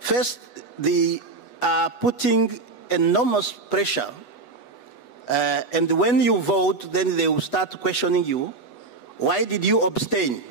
first they are putting enormous pressure, uh, and when you vote, then they will start questioning you. Why did you abstain?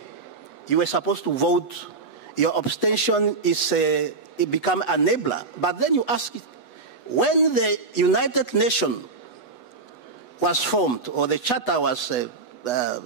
You were supposed to vote. Your abstention is uh, it become enabler. But then you ask, it, when the United Nations was formed or the charter was uh, uh, uh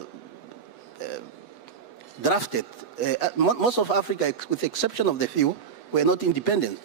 drafted, uh, most of Africa, with the exception of the few, were not independent.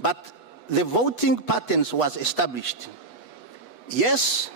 But the voting patterns was established. Yes,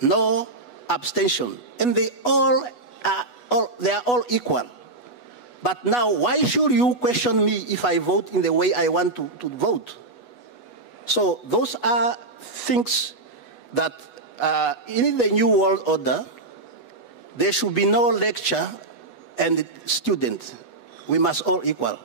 no, abstention. And they all are, all, they are all equal. But now, why should you question me if I vote in the way I want to, to vote? So those are things that uh, in the New World Order, there should be no lecture and student. We must all equal.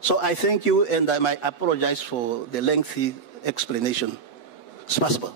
So I thank you and I might apologize for the lengthy explanation. Спасибо.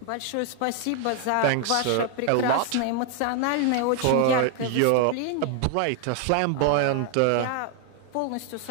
Большое спасибо за Thanks, ваше прекрасное, эмоциональное, очень яркое выступление. bright, flamboyant, uh,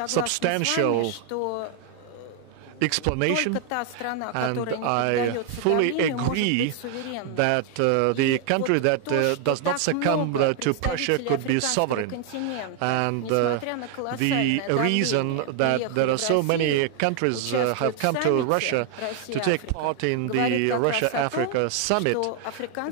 substantial explanation, and I fully agree that uh, the country that uh, does not succumb uh, to pressure could be sovereign. And uh, the reason that there are so many countries uh, have come to Russia to take part in the Russia-Africa summit,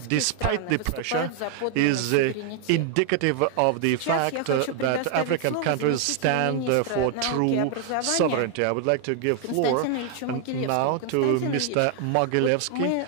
despite the pressure, is uh, indicative of the fact that African countries stand for true sovereignty. I would like to give floor and now to Mr. Mogilevsky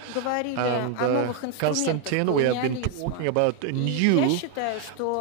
and uh, Konstantin. We have been talking about new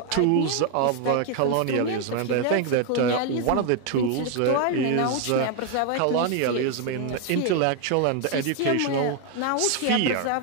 tools of uh, colonialism, and I think that uh, one of the tools uh, is colonialism in intellectual and educational sphere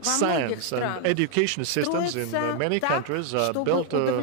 science and education systems in many countries are built uh,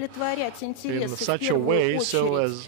in such a way so as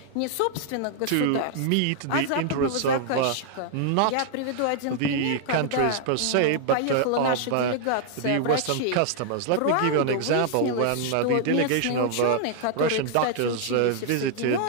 to meet the interests of uh, not the countries per se, but uh, of uh, the Western customers. Let me give you an example. When uh, the delegation of Russian doctors visited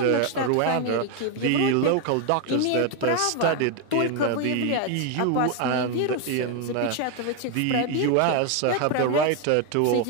Rwanda, the local doctors that studied in the EU and in the US have the right uh, to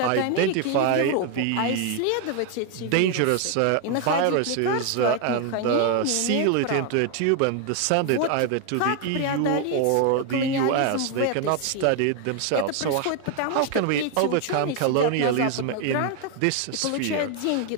identify the dangerous uh, viruses uh, and seal it into a tube and send it either to the EU or the US. They cannot study it themselves. So how can we overcome colonialism in this sphere?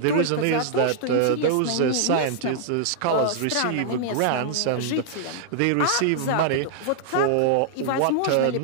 The reason is that uh, those uh, scientists, uh, scholars receive grants and they receive money for what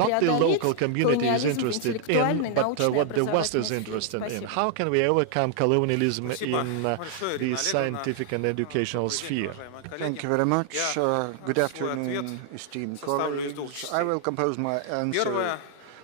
not the local community is interested in, but uh, what the West is interested in. How can we overcome colonialism in uh, the scientific and educational sphere? Thank you very much. Uh, good afternoon, esteemed colleagues. I will compose my answer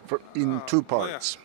for, in two parts.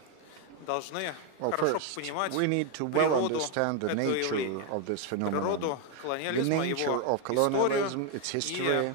Well, first, we need to well understand the nature of this phenomenon, the nature of colonialism, its history,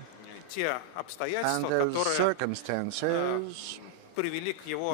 and those circumstances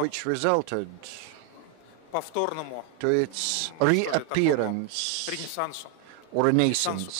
which resulted to its reappearance or renaissance,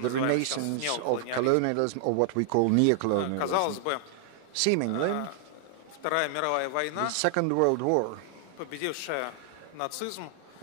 the renaissance of colonialism or what we call neocolonialism. Seemingly, the Second World War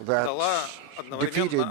that defeated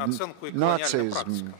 Nazism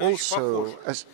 also as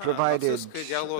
provided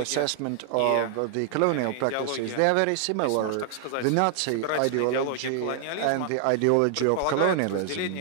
assessment of the colonial practices. They are very similar, the Nazi ideology and the ideology of colonialism.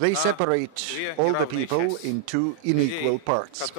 They separate all the people into unequal parts.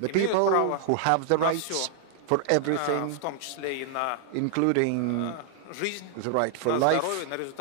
The people who have the rights for everything, including the right for life,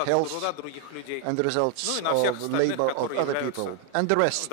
health, and the results of labor of other people, and the rest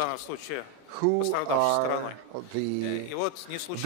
who are the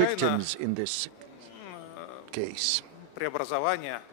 victims in this case.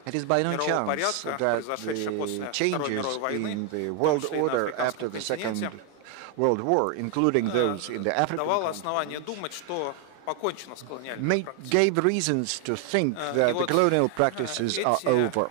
It is by no chance that the changes in the world order after the Second World War, including those in the African continent, made, gave reasons to think that the colonial practices are over.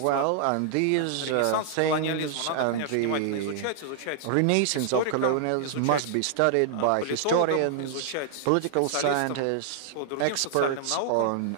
Well, and these uh, things and the renaissance of colonialism must be studied by historians, political scientists, experts on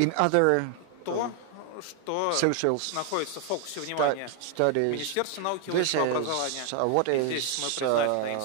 in other social stu studies. This is uh, what is uh,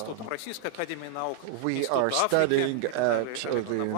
we are studying at the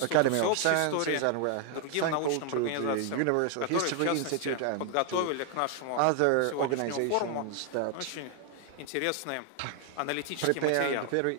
Academy of Sciences, and we're thankful to the Universal History Institute and other organizations that prepared very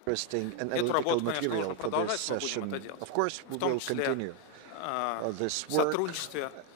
interesting and analytical material for this session. Of course, we will continue uh, this work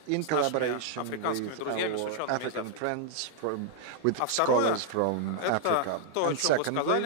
in collaboration with our African friends, from, with scholars from Africa. And secondly,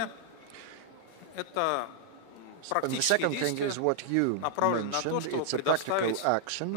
and the second thing is what you mentioned. It's a practical action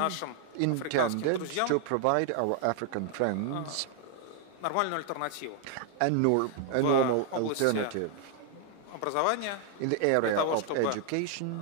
intended to provide our African friends a, nor a normal alternative in the area of education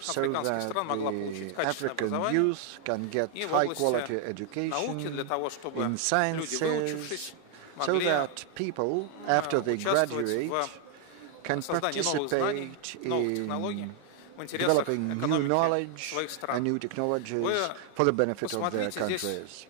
so that the African youth can get high-quality education in sciences, so that people, after they graduate, can participate in developing new knowledge and new technologies for the benefit of their countries.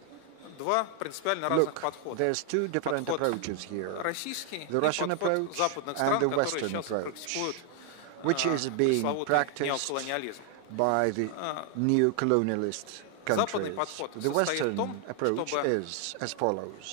Look, there's two different approaches here. The Russian approach and the Western approach, which is being practiced by the new colonialist countries. The Western approach is as follows.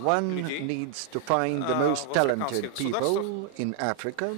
One needs to find the most talented people in Africa,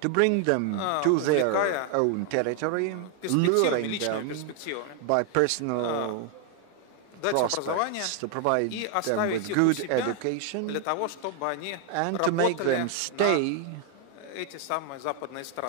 to bring them to their own territory, luring them by personal prospects, to provide them with good education, and to make them stay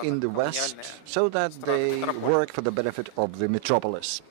in the West so that they work for the benefit of the metropolis.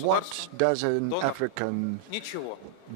What does an African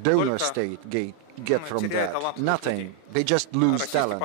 donor state get, get from that? Nothing. They just lose talent.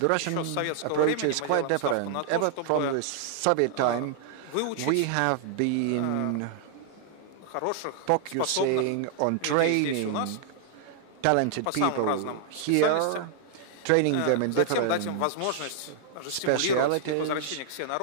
The Russian approach is quite different. Ever from the Soviet time, we have been focusing on training talented people here training them in different specialities,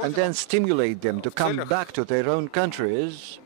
and then stimulate them to come back to their own countries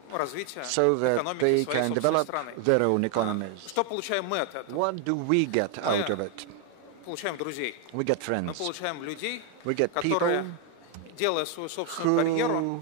so that they can develop their own economies. What do we get out of it? We get friends. We get people who,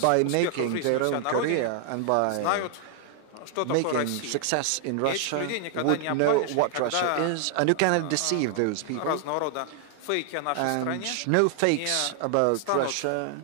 by making their own career and by making success in Russia would know what Russia is, and you cannot deceive those people. And no fakes about Russia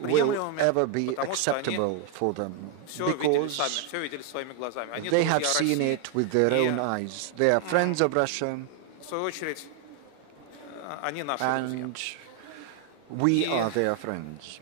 will ever be acceptable for them because they have seen it with their own eyes. They are friends of Russia, and we are their friends.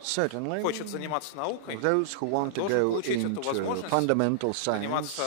Certainly, those who want to go into fundamental science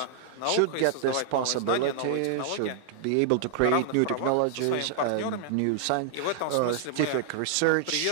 should get this possibility, should be able to create new technologies and new scientific research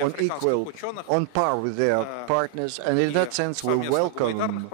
on equal, on par with their partners, and in that sense we welcome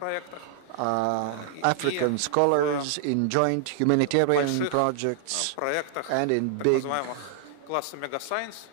uh, African scholars in joint humanitarian projects and in big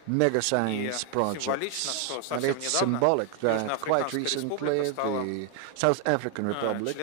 mega science. Projects. And it's symbolic that quite recently the South African Republic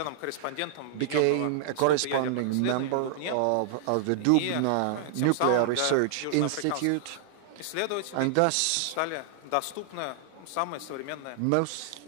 became a corresponding member of, of the Dubna Nuclear Research Institute. and thus most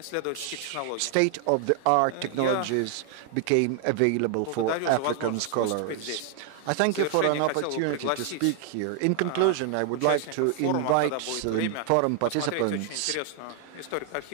state-of-the-art technologies became available for African scholars. I thank you for an opportunity to speak here. In conclusion, I would like to invite the forum participants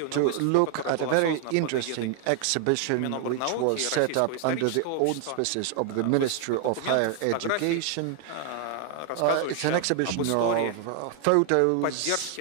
to look at a very interesting exhibition which was set up under the auspices of the Ministry of Higher Education. Uh, it's an exhibition of uh, photos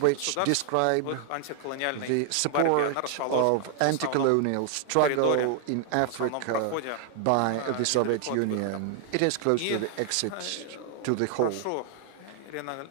which describe the support of anti-colonial struggle in Africa by the Soviet Union. It is close to the exit to the hall. Irina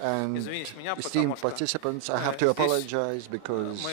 and esteemed participants, I have to apologize because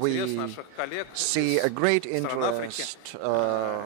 we see a great interest uh,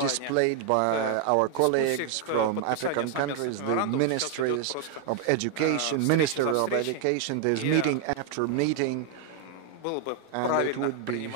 displayed by our colleagues from African countries, the ministries of education, Minister of Education, there's meeting after meeting, and it would be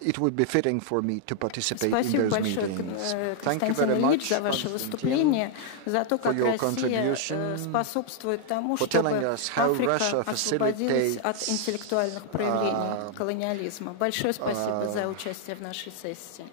it would be fitting for me to participate Спасибо in those большое, meetings. Thank you very much, за ваше выступление, за то, как Россия способствует тому, чтобы Африка освободилась от интеллектуальных проявлений колониализма. Большое спасибо за участие в нашей сессии.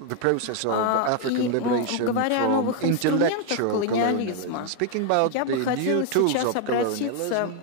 The process of African liberation from intellectual colonialism. Speaking about the new tools of colonialism,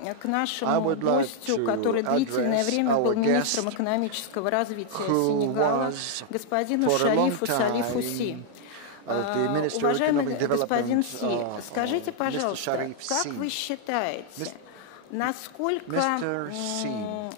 I would like to address our guest who was for a long time Уважаемый господин Си, скажите, пожалуйста, как вы считаете, насколько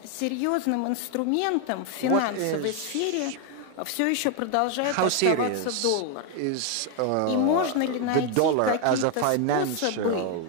серьезным инструментом в финансовой сфере все еще продолжает оставаться доллар. Is, uh, И можно ли найти какие-то способы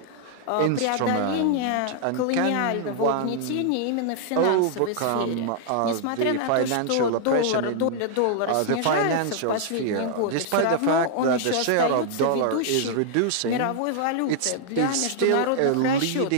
преодоления колониального угнетения именно в финансовой сфере. Несмотря на то, что доллар, доля доллара снижается в последние годы, все равно он еще остается ведущей мировой валютой для международных расчетов.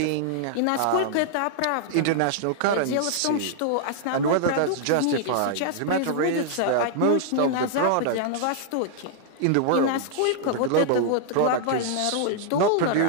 И насколько это оправдано? Дело в том, что основной продукт в мире сейчас производится отнюдь не на Западе, а на Востоке И насколько вот эта вот глобальная роль доллара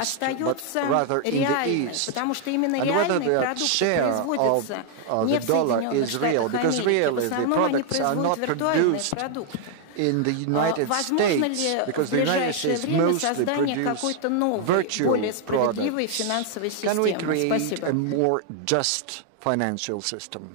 остается реальной, потому что именно реальные продукты производятся не в Соединенных Штатах Америки, в основном они производят виртуальные продукты. in the United States, because the United States mostly produce virtual products, can we create a more just financial system?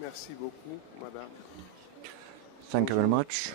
Merci beaucoup, Madame. Thank you very much.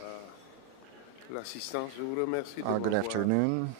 Uh, good afternoon.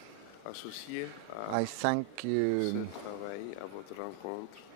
I thank you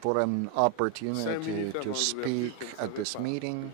for an opportunity to speak at this meeting.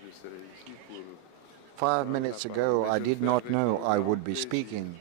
Five minutes ago, I did not know I would be speaking,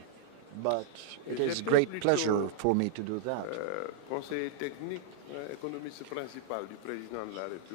but it is great pleasure for me to do that.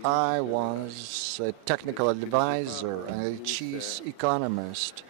I was a technical advisor and a chief economist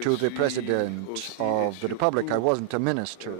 to the President of the Republic. I wasn't a minister,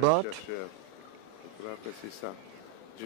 but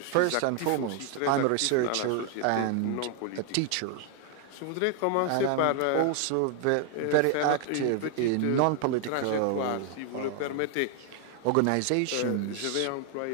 first and foremost, I'm a researcher and a teacher. And I'm also very active in non-political uh, organizations.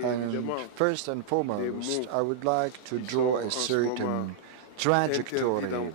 And first and foremost, I would like to draw a certain trajectory.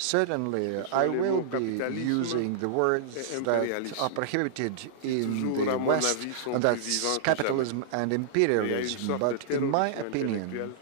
Certainly, I will be using the words that are prohibited in the West, and that's capitalism and imperialism. But in my opinion,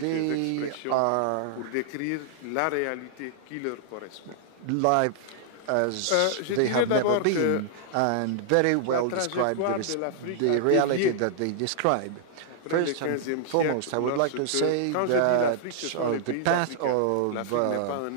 they are live as uh, they have never been and very well describe the, the reality that they describe. First and foremost, I would like to say that uh, the path of uh,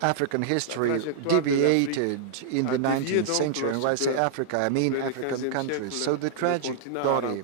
African history deviated in the 19th century. And when I say Africa, I mean African countries. So the tragic trajectory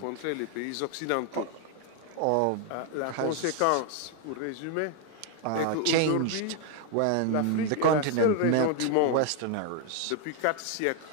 of has uh, changed when the continent met Westerners.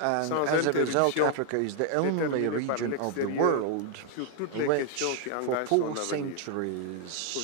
And as a result, Africa is the only region of the world which, for four centuries,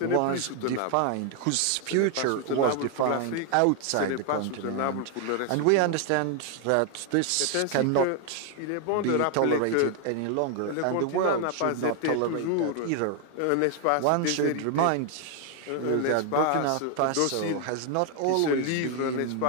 was defined, whose future was defined outside the continent. And we understand that this cannot be tolerated any longer, and the world should not tolerate that either. One should remind that Burkina Faso has not always been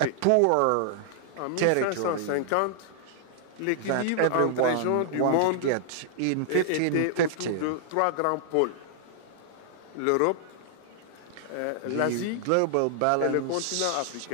a poor territory that everyone wanted to get. In 1550, the global balance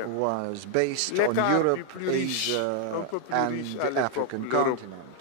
was based on Europe, Asia, and the African continent.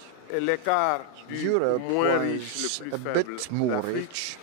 Europe was a bit more rich,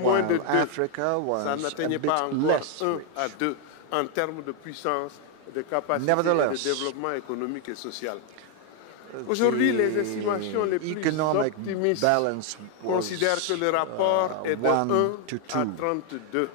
while Africa was a bit less rich. en Aujourd'hui, les estimations les plus optimistes considèrent que le rapport uh, est de 1 à 32.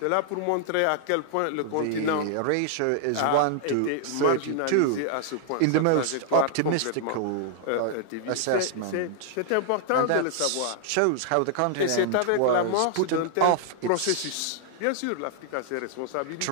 C'est là pour montrer à quel point le continent the ratio is a 1 to 32 à ce point. in the most optimistical uh, assessment. C'est important de le savoir. shows how the continent was put off its processus. Bien sûr, l'Afrique a ses responsabilités.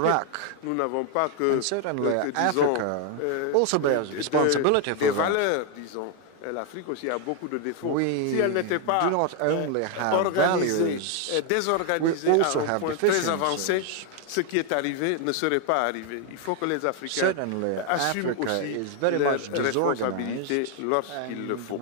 Nous n'avons pas que, certainly que, disons, euh, also bears de- responsibility des for valeurs, disons. Euh, L'Afrique aussi a beaucoup de défauts. We si elle n'était pas euh, organisée, euh, désorganisée à un point très avancé, ce qui est arrivé ne serait pas arrivé. Il faut que les Africains Certainly, assument Africa aussi leurs responsabilités lorsqu'il le faut.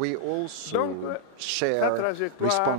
Donc, euh, la trajectoire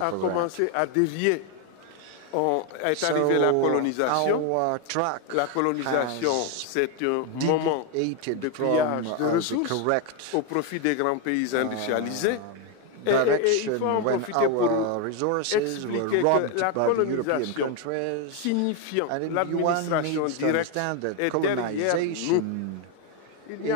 a commencé à dévier on est arrivé so la colonisation. la colonisation, c'est un moment de pillage de ressources au profit des grands pays industrialisés. Et, et, et, il faut en profiter pour expliquer que la colonisation signifiant l'administration directe est derrière nous.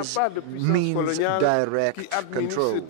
Is- pas de puissance means direct control.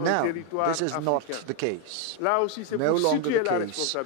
Now, this is not the case. Là aussi, c'est no longer the case.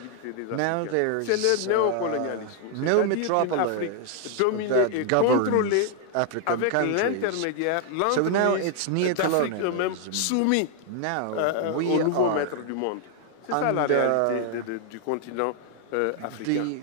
Now there's uh, no metropolis that et governs African countries. So now it's l'entremise d'Afrique eux-mêmes neo-colonialism. Now euh, we are maître du monde. C'est ça la under euh, africain.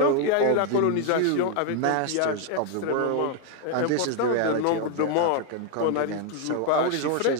Donc il y a eu la colonisation avec un pillage extrêmement important le nombre de morts qu'on n'arrive toujours pas à chiffrer.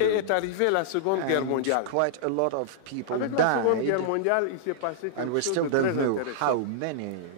Et est arrivée la Seconde Guerre mondiale. Avec la Seconde Guerre mondiale, il s'est passé quelque chose de très intéressant.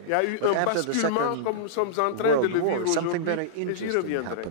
Il y a eu un basculement comme nous sommes en train de le vivre aujourd'hui et j'y reviendrai.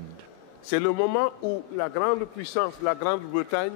C'est le moment où la grande puissance, la Grande-Bretagne,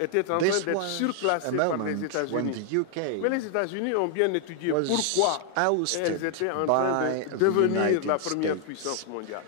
était en train d'être surclassée par les États-Unis. Mais les États-Unis ont bien étudié was pourquoi elles étaient en train de the devenir la première puissance mondiale.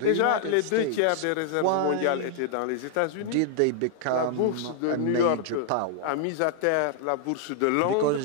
Déjà, les deux tiers des réserves mondiales étaient dans les États-Unis. La bourse de New York a mis à terre la bourse de Londres.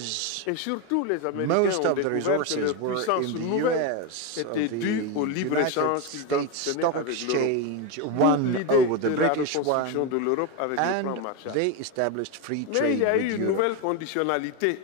et surtout, les Américains ont découvert que leur puissance nouvelle était due au libre-échange qu'ils tenaient avec l'Europe, de la reconstruction de l'Europe avec le plan Marshall. Mais il y a eu une nouvelle conditionnalité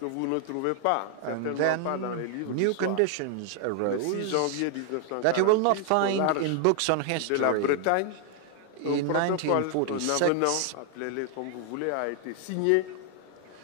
And certainement pas dans les then new conditions arose that you will not find in books on history. In protocole, 1946,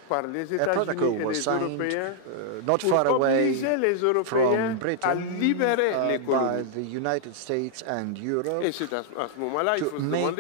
protocol was signed uh, not far away obliger les Européens from Britain uh, by the United States and Europe Et c'est à, à ce moment-là, il to make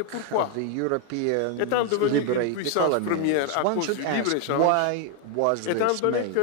the Europeans Étant devenu une liberate the colonies. One should ask why was this made?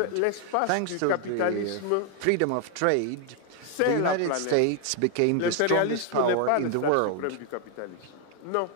Thanks to the freedom of trade, the United. States became the strongest power in the world. suprême du capitalisme. Non.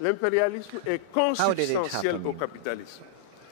L'impérialisme est How did it happen?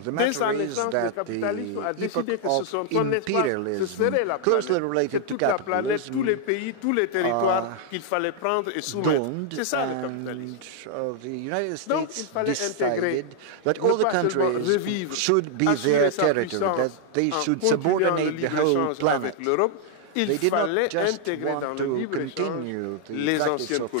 The matter is naissance, that capitalisme a the décidé epoch que ce of son, son espace, ce imperialism, serait la closely planète. related C'est to toute la planète, tous les capitalism, pays, tous les territoires qu'il fallait prendre et soumettre. dawned C'est ça le and capitalisme. the United Donc, il States fallait intégrer, decided that all the countries revivre, should be their territory, that they should subordinate the whole planet. avec l'Europe. Il They did not fallait just intégrer want dans le to libre-échange continue the les practice anciennes of free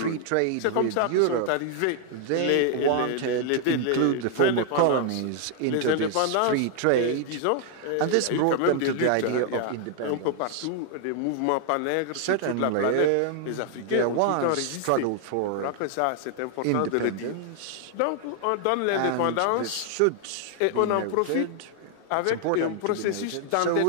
colonies. trade C'est comme with ça Europe. sont arrivés They les, les, wanted les, to les, include the former colonies Les into this indépendances, free trade, disons, and this il y a eu brought them to the idea hein. Il y of a Un peu independence. partout, des mouvements panègres sur toute la Certainly, planète. Les um, Africains there ont tout le temps was résisté. struggle Je for crois que ça, c'est important de le dire. independence, Donc, on donne and l'indépendance this should et be on en noted. profite It's avec important un to be processus noted. So we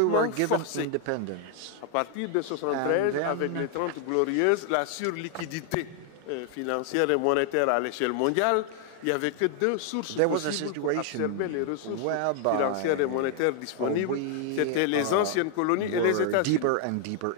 were d'endettement given forcé. Partir de 73, And then- avec les 30 glorieuses, la surliquidité euh, financière et monétaire à l'échelle mondiale, il n'y avait que deux sources possibles pour situation absorber les ressources financières et monétaires disponibles. C'était les anciennes colonies et les États-Unis.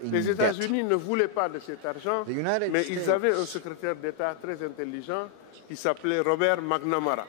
Les. États-Unis ne voulaient pas de cet argent, mais ils avaient un secrétaire d'État très intelligent qui s'appelait Robert McNamara.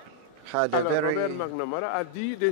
Had a very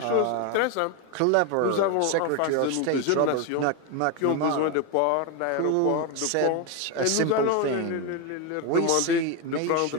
uh, clever Secretary of State, Robert McNamara, who said a simple thing. We see nations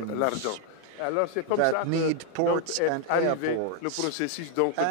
that need ports and airports. Le processus donc de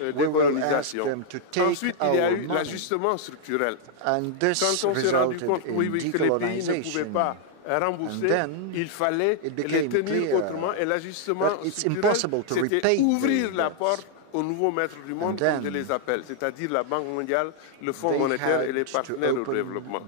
euh, décolonisation. Ensuite, il y a eu l'ajustement structurel. And this Quand on s'est rendu compte oui, oui, que les pays ne pouvaient pas rembourser, il fallait les tenir autrement et l'ajustement c'était ouvrir la porte aux nouveaux maîtres du monde, comme je les appelle, c'est-à-dire la Banque mondiale, le Fonds monétaire et les partenaires au développement.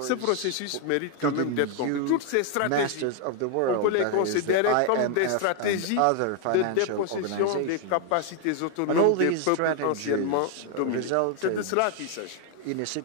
Ce processus mérite quand même d'être compris. Toutes ces stratégies, on peut les considérer comme des stratégies de dépossession des capacités autonomes des peuples anciennement dominés. C'est de cela qu'il s'agit.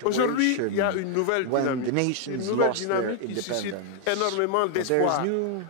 Aujourd'hui, il y a une nouvelle dynamique, une nouvelle dynamique qui suscite énormément d'espoir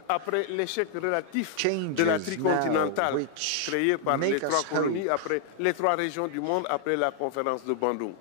après l'échec relatif de la tricontinentale créée par les trois colonies, après les trois régions du monde, après la conférence de Bandung.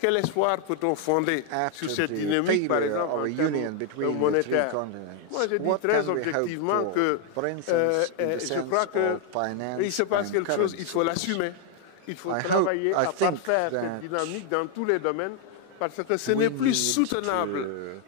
Quel espoir peut-on fonder sur cette dynamique, par exemple, en termes monétaires? Moi, je dis très objectivement que euh, je crois qu'il se passe quelque chose, il faut l'assumer. Il faut travailler à parfaire cette dynamique dans tous les domaines parce que ce n'est plus soutenable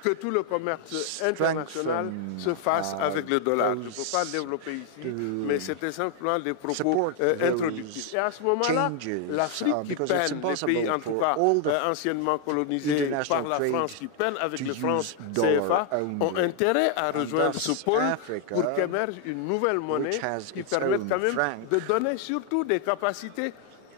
que tout le commerce international se fasse avec le dollar. Je ne peux pas le développer ici, mais c'était simplement des propos euh, introductifs. Et à ce moment-là, l'Afrique qui peine, les pays en tout cas euh, anciennement colonisés par la France, qui peinent avec le franc CFA, ont intérêt à rejoindre ce pôle pour qu'émerge une nouvelle monnaie qui permette quand même de donner surtout des capacités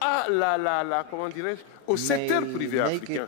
à la, la, la comment dirais-je, au secteur privé africain.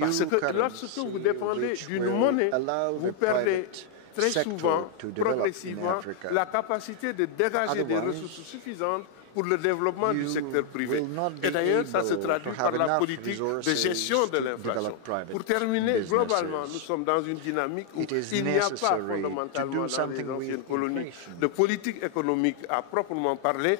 Parce que lorsque vous dépendez d'une monnaie, vous perdez très souvent, progressivement, la capacité de dégager des ressources suffisantes pour le développement du secteur privé. Et d'ailleurs, ça se traduit par la politique de gestion de l'inflation. Pour terminer, globalement, nous sommes dans une dynamique où il n'y a pas fondamentalement dans les anciennes colonies de politique économique à proprement parler,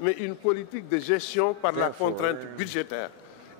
mais une politique de gestion par la contrainte budgétaire.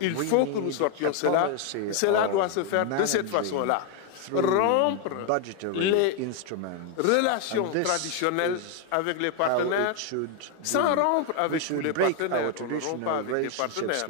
Il faut que nous sortions cela. Cela doit se faire de cette façon-là. Rompre les relations traditionnelles avec les partenaires sans rompre avec tous les partenaires. On ne rompt pas avec les partenaires,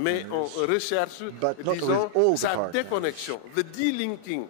mais on recherche, disons, sa déconnexion, le delinking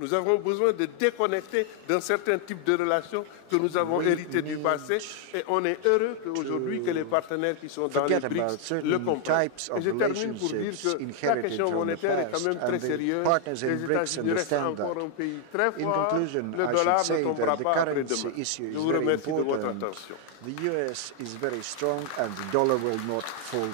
nous avons besoin de déconnecter d'un certain type de relations que nous avons hérité du passé et on est heureux qu'aujourd'hui que les partenaires qui sont dans les BRICS le comprennent. Et je termine pour dire que la question monétaire est quand même très sérieuse. Les États-Unis restent encore un pays très fort. Le dollar ne tombera pas après demain. Je vous remercie de votre attention. The US is very strong and the dollar will not fall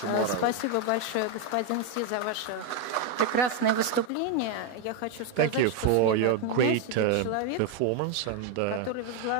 tomorrow. Спасибо большое, господин Си, за ваше прекрасное выступление. Я хочу сказать, Thank you for your great uh, performance, and uh,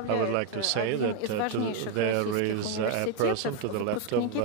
I would like to say that uh, there is a person to the left of me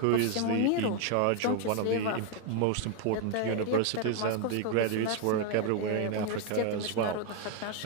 who is the, in charge of one of the most important universities, and the graduates work everywhere in Africa as well.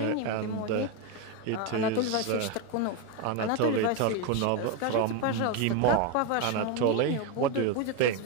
and it is uh, Anatoly Torkunov from MGIMO. Anatoly, what do you think?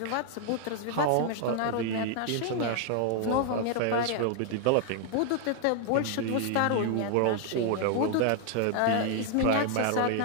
How uh, the international affairs will be developing in the new world order? Will that uh, be primarily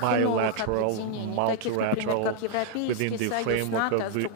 bilateral, multilateral, within the framework of the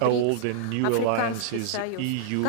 old and new alliances, EU,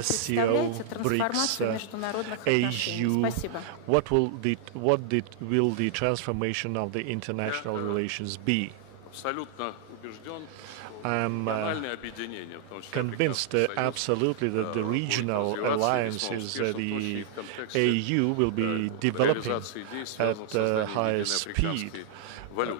SCO, BRICS, AU? What will the what did, will the transformation of the international relations be? I'm uh, convinced uh, absolutely that the regional alliances, uh, the AU, will be developing at uh, high speed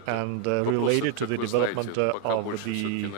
and uh, related to the development uh, of the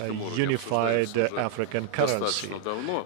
uh, unified African currency.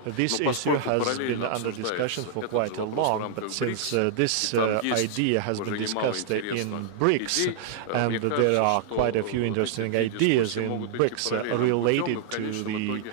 This issue has been under discussion for quite a long, but since this idea has been discussed in BRICS, and there are quite a few interesting ideas in BRICS related to the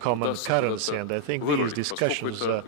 common currency. And I think these discussions uh,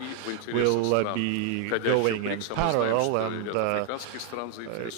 will uh, be going in parallel, and uh, uh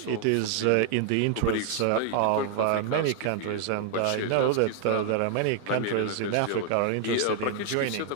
it is uh, in the interests uh, of uh, many countries. And I know that uh, there are many countries in Africa are interested in joining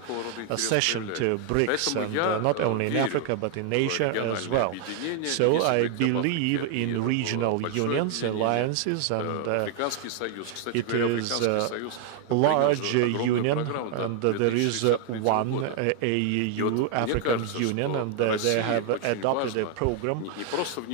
accession to BRICS, and not only in Africa but in Asia as well. So I believe in regional unions, alliances, and it is large union, and there is one AU, African Union, and they have adopted a program,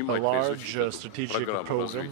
a large strategic program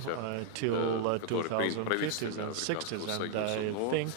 till 2050s and 60s, and I think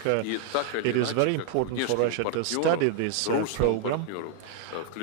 it is very important for Russia to study this program.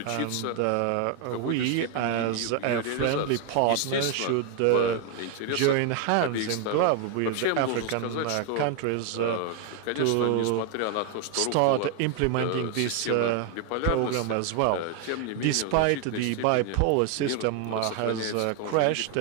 And uh, we, as a friendly partner, should uh, join hands in glove with African uh, countries to start implementing this uh, program as well. Despite the bipolar system has crashed,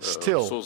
still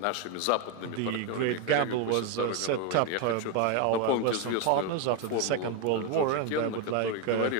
the great gamble was uh, set up uh, by our Western partners after the Second World War, and I would like uh,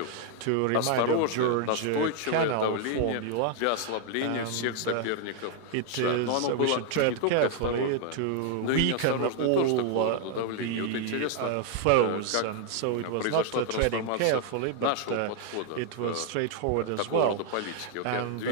to remind of George uh, Kennan formula. And, uh, it is, uh, we should tread carefully to weaken all the foes, and so it was not treading carefully, but it was straightforward as well. And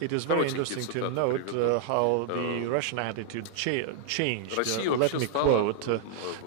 it is very interesting to note how the Russian attitude attitude cha changed. Uh, let me quote uh,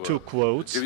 two quotes. Uh,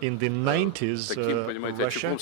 in the 90s, uh, Russia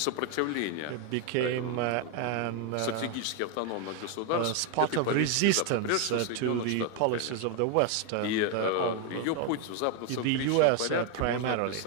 became uh, an uh, spot of resistance to the policies of the West, and, of, of the U.S. primarily.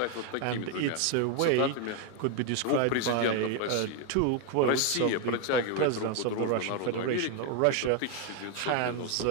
And its way could be described by two quotes of the presidents of the Russian Federation. Russia has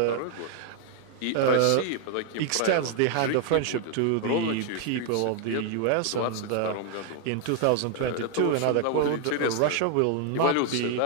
uh, extends the hand of friendship to the people of the U.S. and uh, in 2022, another quote, Russia will not be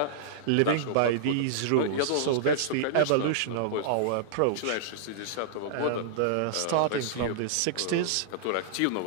living by these rules. So that's the evolution of our approach. And uh, starting from the 60s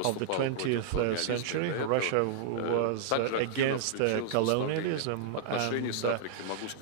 of the 20th century, Russia was uh, against uh, colonialism and uh,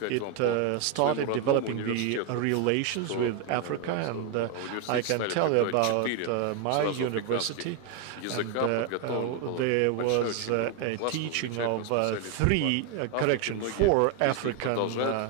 it uh, started developing the relations with Africa. And uh, I can tell you about my university. And there was a teaching of three, correction, four African African uh,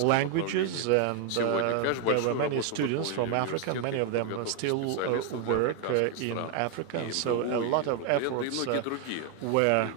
languages, and uh, there were many students from Africa. Many of them still uh, work in Africa, so a lot of efforts were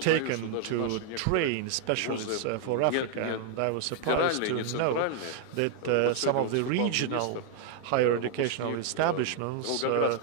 taken to train specialists for Africa. And I was surprised to know that some of the regional higher educational establishments uh,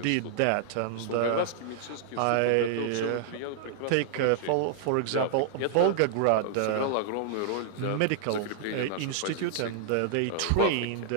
did that. And uh, I take, uh, for, for, example, Volgograd Medical Institute, and they trained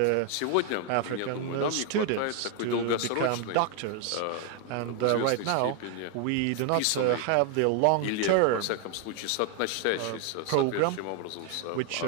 African students to become doctors. And uh, right now, we do not uh, have the long-term uh, program, which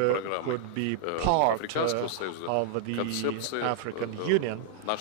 could be part of the African Union. I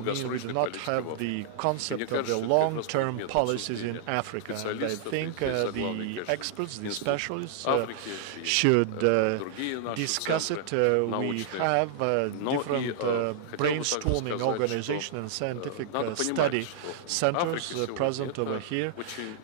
mean, we do not have the concept of the long-term policies in Africa. And I think uh, the experts, the specialists, uh, should uh, discuss it. Uh, we have uh, different uh, brainstorming organization and scientific study centers uh, present over here,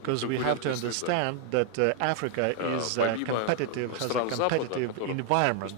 because we have to understand that uh, Africa is uh, competitive, has a competitive environment.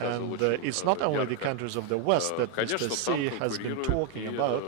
And it's not only the countries of the West that Mr. Xi has been talking about,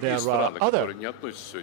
there are other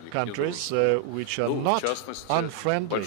countries uh, which are not unfriendly.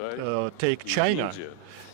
Uh, take China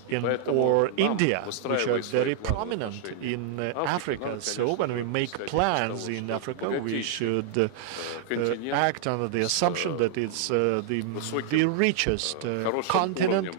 in, or India, which are very prominent in uh, Africa. So when we make plans in Africa, we should uh, uh, act under the assumption that it's uh, the, the richest uh, continent.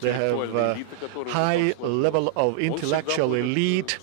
They have a high level of intellectual elite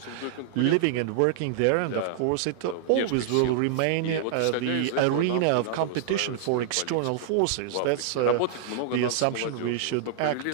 living and working there, and of course it always will remain the arena of competition for external forces. That's the assumption we should act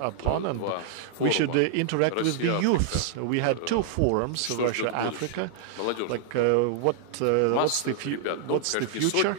upon, and we should uh, interact with the youths. We had two forums, Russia, Africa. Like, uh, what, uh, what's the what's the future?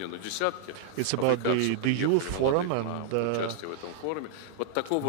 It's about the the youth forum, and uh,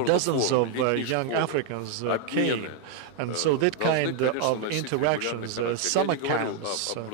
dozens of uh, young Africans uh, came. And so that kind of interactions, uh, summer camps, uh,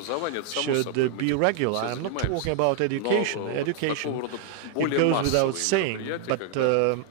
should uh, be regular. I'm not talking about education. Education, it goes without saying, but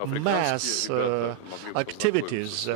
mass activities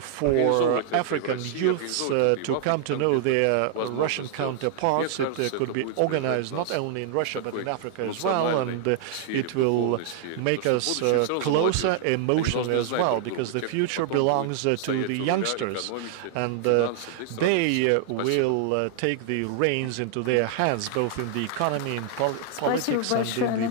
for African youths to come to know their Russian counterparts, it could be organized not only in Russia but in Africa as well, and it will make us closer emotionally as well, because the future belongs to the youngsters, and uh, they uh, will uh, take the reins into their hands, both in the economy, in pol politics, and in the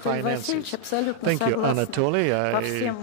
finances. Thank you, Anatoly. I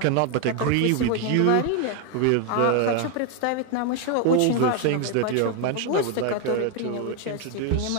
cannot but agree with you with all the things that you have mentioned. I would like to introduce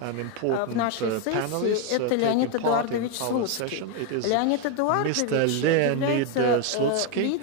an important panelist taking part in our session. It is Mr. Leonid Slutsky.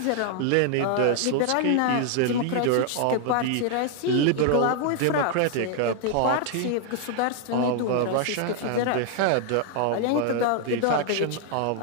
Leonid Slutsky is a leader of the Liberal Democratic Party of Russia and the head of the faction of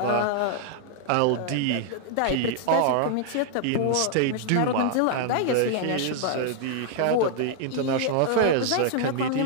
LDPR in State Duma, and he is uh, the head of the International Affairs Committee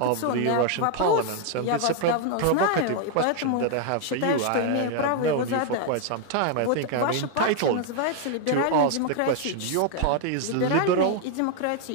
of the Russian Parliament. And it's a pro provocative question that I have for you. I have known you for quite some time. I think I'm entitled to ask the question. Your party is liberal,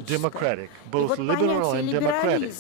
democratic, both liberal and democratic.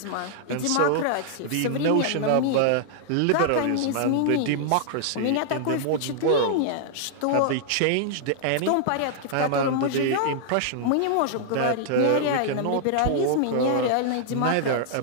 And so the notion of uh, liberalism and the democracy in the modern world впечатление, что в том порядке, в котором мы живем, мы не можем говорить ни о реальном либерализме, ни о реальной демократии.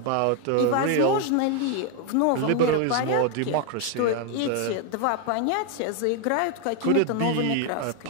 И возможно ли в новом миропорядке, что эти два понятия заиграют какими-то новыми красками?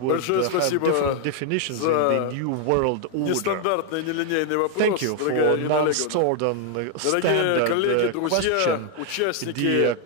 Большое спасибо за нестандартный нелинейный вопрос, дорогая Ирина Олеговна. Дорогие коллеги, друзья, участники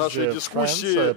нашей дискуссии.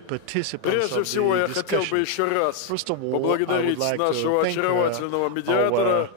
Прежде всего, я хотел бы еще раз поблагодарить нашего очаровательного медиатора,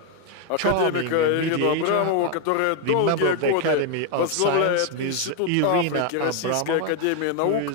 академика Ирину Абрамову, которая долгие годы возглавляет Институт Африки Российской Академии Наук.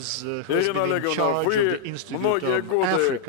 Ирина Олеговна, вы многие годы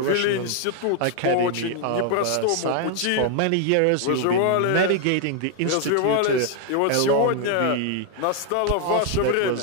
вели институт по очень непростому пути, выживали, развивались, и вот сегодня настало ваше время,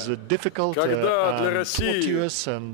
когда для России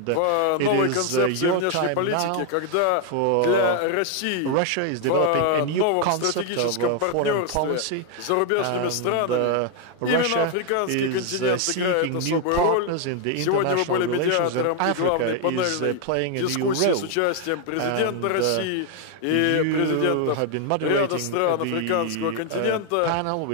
в новой концепции внешней политики, когда для России в новом стратегическом стратегическом партнерстве с зарубежными странами. Именно африканский континент играет особую роль. Сегодня вы были медиатором и главной панельной дискуссии с участием президента России, и президентов ряда стран африканского континента.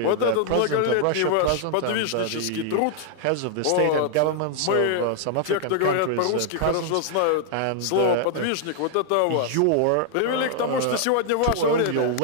Вот этот многолетний ваш подвижнический труд, мы, те, кто говорят по-русски, хорошо знают слово «подвижник», вот это о вас. Привели к тому, что сегодня ваше время.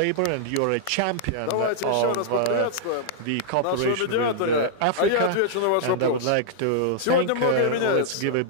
Давайте еще раз поприветствуем нашего медиатора, а я отвечу на ваш вопрос. Сегодня многое меняется. Сегодня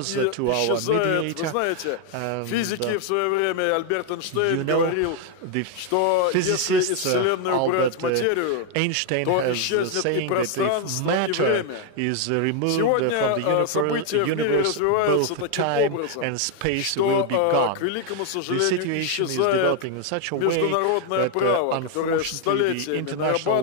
исчезает, вы знаете, физики в свое You know, the physicist uh, Albert uh, Einstein has the saying that if matter is removed from the universe, both time and space will be gone. The situation is developing in such a way that, uh, unfortunately, the international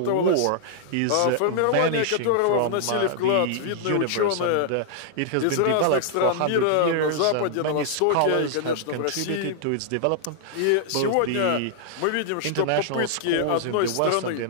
law is uh, vanishing from uh, the universe. And, it has been developed for 100 years, and many scholars have contributed конечно, в России. И сегодня мы видим, что попытки одной страны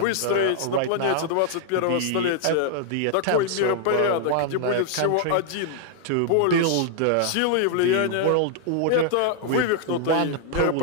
выстроить на планете 21 столетия такой миропорядок, где будет всего один to build uh, the world order with one pole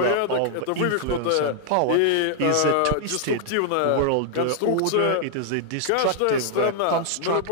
of influence and power is a twisted world order. It is a destructive uh, construct.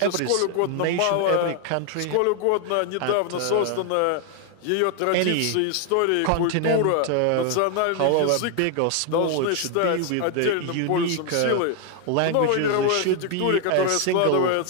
Every nation, every country, and, uh, any continent, uh, э, however big or small, it should be with the unique uh, languages should be a single a,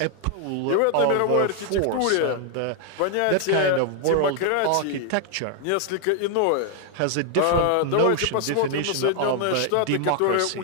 a pool of force, and uh, that kind of world architecture has a different notion, definition of uh, democracy.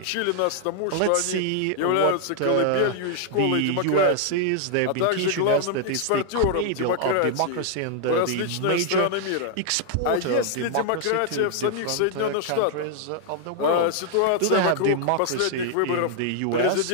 Let's see what uh, the US is. They've been teaching us that it's the cradle of democracy and uh, the major exporter of democracy to different countries of the world. Do they have democracy in the U.S.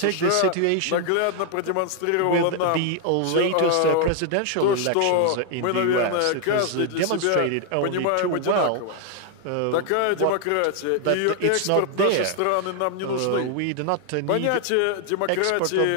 Take this situation with the latest uh, presidential elections in the U.S. It was uh, demonstrated only too well Такая демократия и ее экспорт нашей страны нам не нужны. Понятие демократии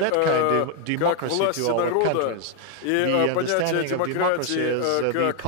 как власти народа и понятие демократии как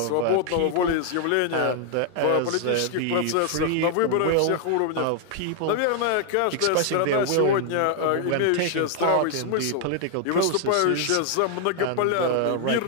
свободного волеизъявления в политических процессах на выборах всех уровней. Наверное, каждая страна сегодня, имеющая здравый смысл и выступающая за многополярный мир,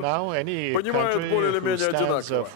понимает более или менее одинаково.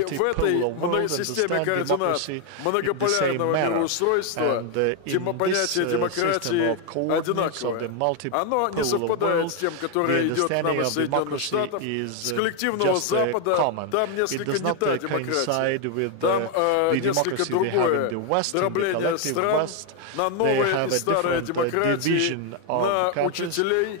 И в этой системе координат многополярного мироустройства тема понятие демократии одинаковое. Оно не совпадает с тем, которое идет нам из Соединенных Штатов, с коллективного Запада. Там несколько не та демократия. Там э, несколько другое дробление стран на новые и старые демократии, на учителей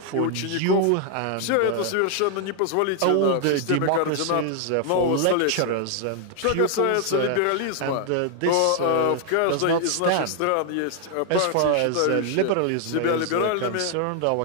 и учеников. Все это совершенно непозволительно в системе координат нового столетия. Что касается либерализма, то в каждой из наших стран есть партии, считающие себя либеральными.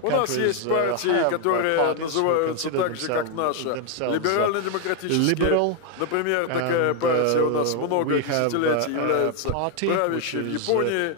У нас есть партии, которые называются так же, как наша, либерально-демократические. Например, такая партия у нас много десятилетий является правящей в Японии.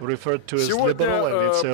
Сегодня понятие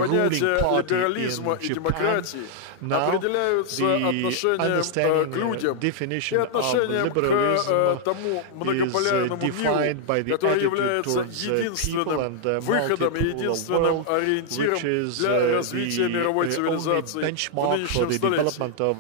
либерализма и демократии определяются отношением к людям и отношением к тому многополярному миру, который является единственным выходом и единственным ориентиром для развития мировой цивилизации в нынешнем столетии.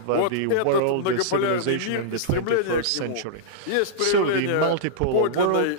Вот этот многополярный мир и стремление к нему есть проявление подлинной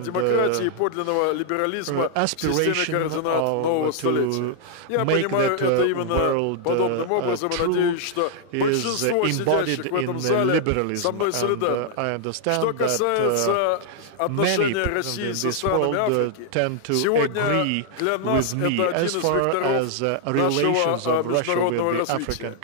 демократии, подлинного либерализма в системе координат нового столетия. Я понимаю это именно подобным образом образом, надеюсь, что большинство сидящих в этом зале со мной солидарны. Что касается отношения России со странами Африки, сегодня для нас это один из векторов нашего международного развития.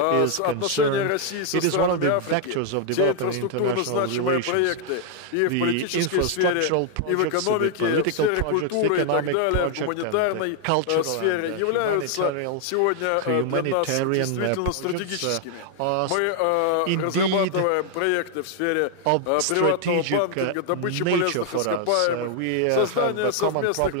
Отношения России со странами Африки, те инфраструктурно значимые проекты и в политической сфере, и в экономике, в сфере культуры и так далее, в гуманитарной сфере являются сегодня для нас действительно стратегическими. Мы разрабатываем проекты в сфере приватного банкинга, добычи полезных ископаемых, создания совместных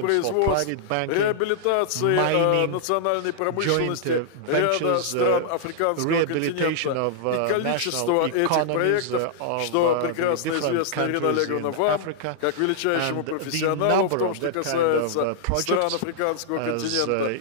производств, реабилитации национальной промышленности ряда стран африканского континента и количество этих проектов, что прекрасно известно Ирина Олеговна вам, как величайшему профессионалу в том, что касается стран африканского континента,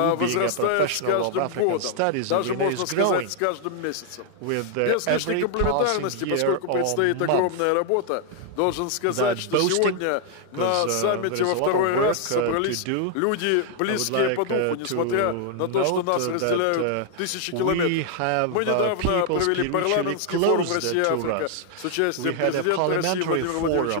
возрастает с каждым годом даже можно сказать с каждым месяцем. Без лишней комплементарности, поскольку предстоит огромная работа, должен сказать, что сегодня на саммите во второй раз собрались люди, близкие по духу, несмотря на то, что нас разделяют uh, тысячи километров. Мы недавно провели парламентский форум «Россия-Африка» с участием президента России Владимира Владимировича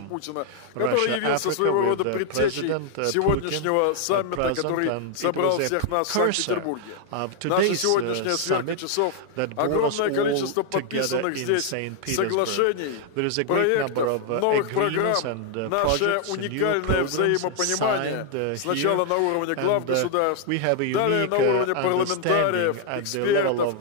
Путина, который явился своего рода предтечей uh, сегодняшнего саммита, который собрал всех нас в Санкт-Петербурге. Наша сегодняшняя сегодняшняя сверка часов. огромное количество подписанных здесь соглашений, проектов, новых программ, uh, наше уникальное взаимопонимание. сначала на уровне глав государств, далее на уровне парламентариев, экспертов,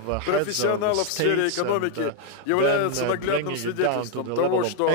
uh, профессионалов в сфере экономики uh, является наглядным свидетельством того, что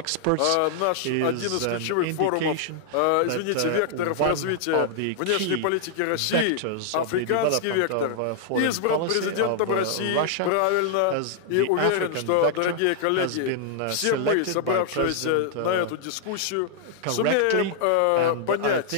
наш один из ключевых форумов, извините, векторов развития внешней политики России, африканский вектор, избран президентом России правильно и уверен, что, дорогие коллеги, все мы, собравшиеся на эту дискуссию, сумеем э, понять,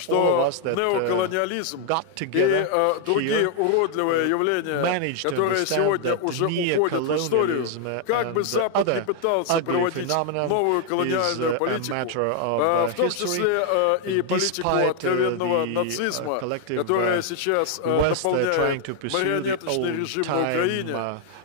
что неоколониализм и э, другие уродливые явления, которые сегодня уже уходят в историю, как бы Запад не пытался проводить новую колониальную политику, э, в том числе э, и политику откровенного нацизма, которая сейчас э, дополняет марионеточный режим в Украине,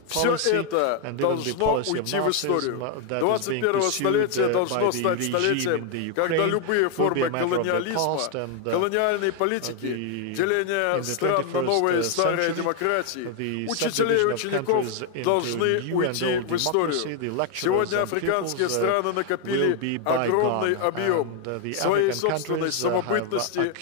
все это должно уйти в историю. 21 столетие должно стать столетием, когда любые формы колониализма, колониальной политики, деления стран на новые и старые демократии, учителей и учеников должны уйти в историю. Сегодня африканские страны накопили огромный объем своей собственной самобытности,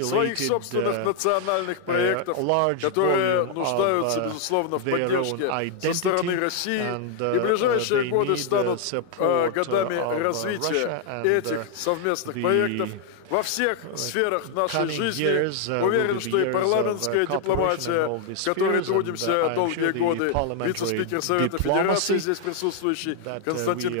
своих собственных национальных проектов, которые нуждаются, безусловно, в поддержке со стороны России, и uh, ближайшие годы станут э, годами uh, развития этих совместных проектов во всех сферах нашей жизни. Uh, Уверен, что и парламентская дипломатия, в которой трудимся долгие годы, вице-спикер Совета Федерации здесь присутствующий, uh, Константин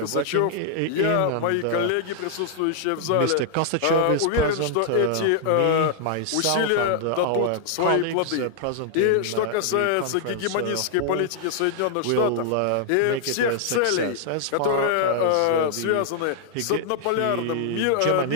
Косачев, я, мои uh, коллеги, присутствующие в зале, уверен, что эти усилия дадут свои плоды. И что касается гегемонистской политики Соединенных Штатов и всех целей, которые связаны с однополярным миром,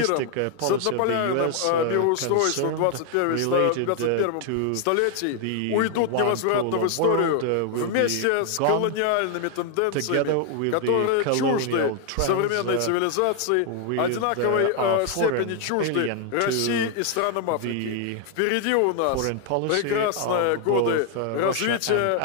мироустройством 21, 21 столетии уйдут невозвратно в историю вместе с колониальными тенденциями, которые чужды современной цивилизации, одинаковой степени чужды России и странам Африки. Впереди у нас прекрасные годы развития,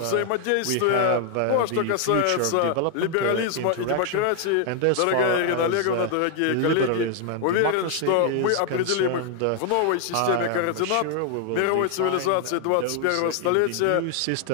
взаимодействия, ну, а что касается либерализма и демократии, дорогая Ирина Олеговна, дорогие коллеги, Уверен, что мы определим их в новой системе координат мировой цивилизации 21 столетия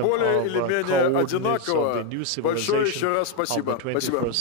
более или менее одинаково. Большое еще раз спасибо. Спасибо.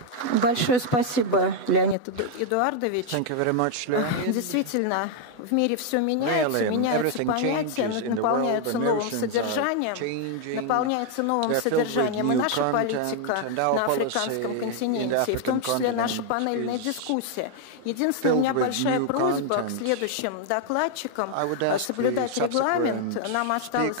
Большое спасибо, Леонид Эдуардович. Much, Действительно, в мире все меняется, меняются понятия, наполняются новым содержанием, наполняется новым содержанием и наша политика на африканском континенте, и в том числе наша панельная дискуссия. Единственное, у меня большая просьба к следующим докладчикам соблюдать регламент. Нам осталось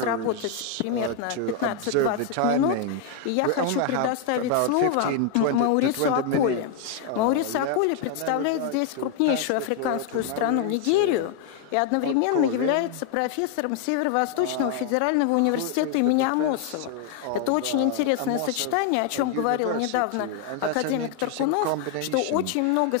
работать uh, примерно 15-20 минут, и я хочу предоставить слово Маурису Аколи. Маурису Аколи представляет здесь крупнейшую африканскую страну Нигерию, miedo. И одновременно является профессором Северо-Восточного федерального университета имени Амосова. Это очень интересное сочетание, о чем говорил недавно академик Таркунов, что очень много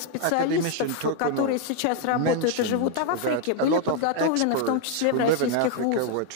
специалистов, которые сейчас работают и живут в Африке, были подготовлены в том числе в российских вузах.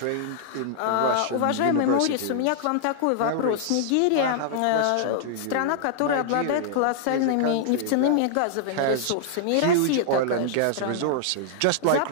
А, уважаемый Маурис, у меня к вам такой вопрос. Нигерия э, – страна, которая обладает колоссальными нефтяными и газовыми ресурсами, и Россия такая же страна.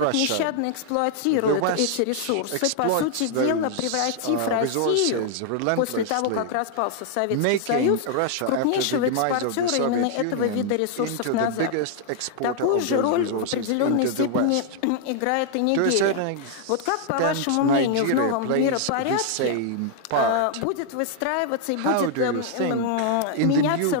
Запад нещадно эксплуатирует эти ресурсы, по сути дела превратив uh, Россию, после того, как распался Советский Союз, в крупнейшего экспортера именно этого вида ресурсов на Запад. Такую же роль в определенной степени играет и Нигерия. Вот как, по вашему мнению, в новом миропорядке э, будет выстраиваться и будет э, э, меняться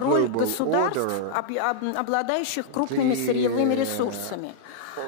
роль государств, обладающих крупными сырьевыми ресурсами?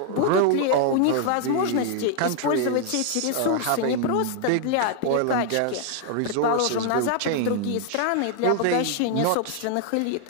Будут ли у них возможности использовать эти ресурсы не просто для перекачки, предположим, на Запад в другие страны для обогащения собственных элит,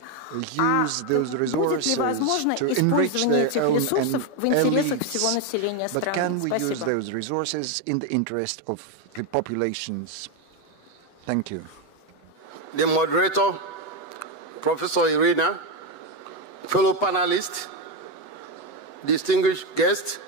а будет ли возможно использование этих ресурсов в интересах всего населения страны? Спасибо. Thank you. The moderator, Professor Irina, fellow panelists, distinguished guests,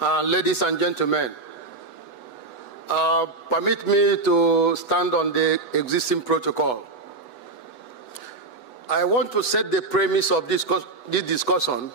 uh, ladies and gentlemen, uh, permit me to stand on the existing protocol. I want to set the premise of this, this discussion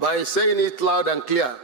by saying it loud and clear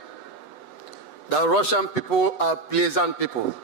that Russian people are pleasant people.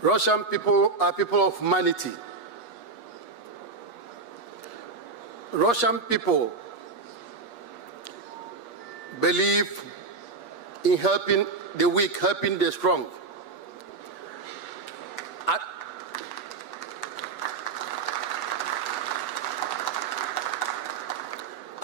Russian people are people of humanity. Russian people believe in helping the weak, helping the strong.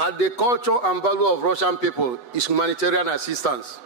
At the culture and value of Russian people is humanitarian assistance.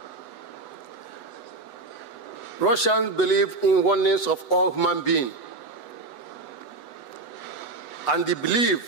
Russians believe in oneness of all human beings and they believe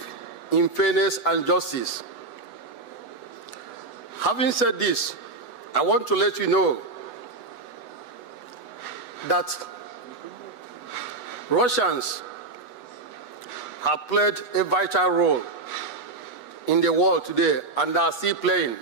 in fairness and justice. Having said this, I want to let you know that Russians have played a vital role in the world today and are still playing.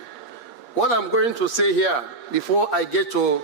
What I'm going to say here before I get to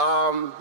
um,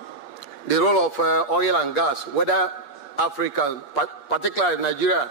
the role of uh, oil and gas, whether Africa, particularly Nigeria,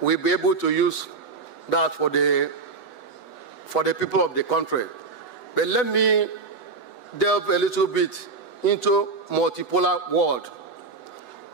will be able to use that for the, for the people of the country. But let me delve a little bit into multipolar world.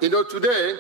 You know, today,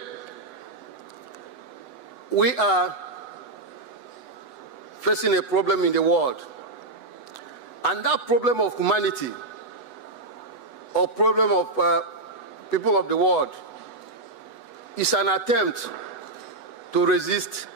we are facing a problem in the world. And that problem of humanity, or problem of uh, people of the world, is an attempt to resist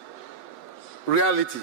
reality.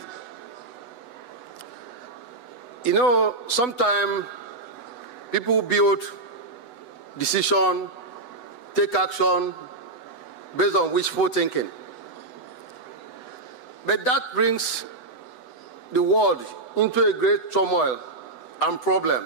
You know, sometimes people build decision, take action based on wishful thinking. But that brings the world into a great turmoil and problem.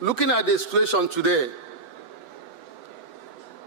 Looking at the situation today,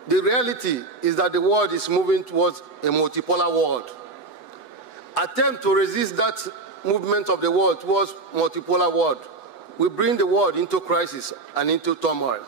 the reality is that the world is moving towards a multipolar world. Attempt to resist that movement of the world towards multipolar world will bring the world into crisis and into turmoil.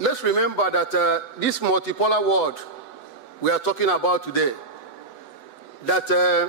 Let's remember that uh, this multipolar world we are talking about today, that uh,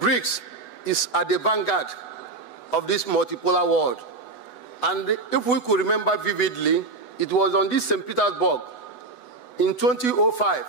BRICS is at the vanguard of this multipolar world. And if we could remember vividly, it was on this St. Petersburg in 2005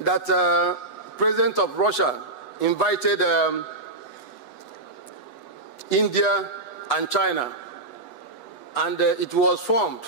that uh, President of Russia invited um, India and China, and uh, it was formed.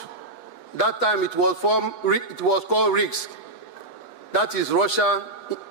That time it was formed. It was called RICS. That is Russia,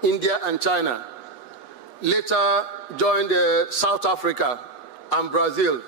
India, and China. Later joined uh, South Africa and Brazil.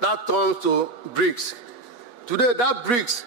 That turns to BRICS. Today, that BRICS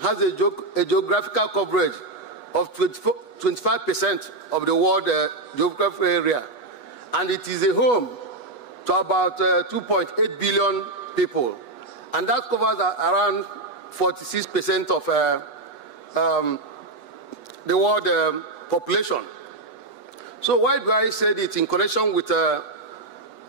has a, ge a geographical coverage of 25% of the world uh, geographical area, and it is a home to about uh, 2.8 billion people, and that covers around 46% of uh, um, the world um, population. So why do I say it in connection with uh,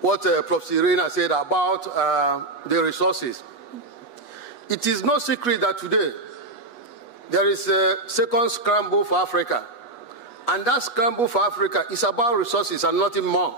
what uh, Prof. Serena said about uh, the resources? It is no secret that today there is a second scramble for Africa. And that scramble for Africa is about resources and nothing more.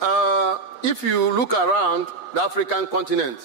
Uh, if you look around the African continent,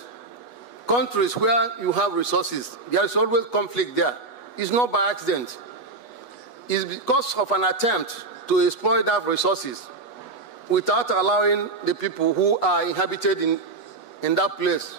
countries where you have resources, there is always conflict there. It's not by accident. It's because of an attempt to exploit that resources without allowing the people who are inhabited in, in that place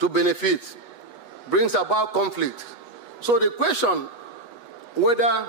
to benefit brings about conflict. So the question whether,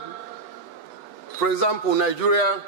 for example, Nigeria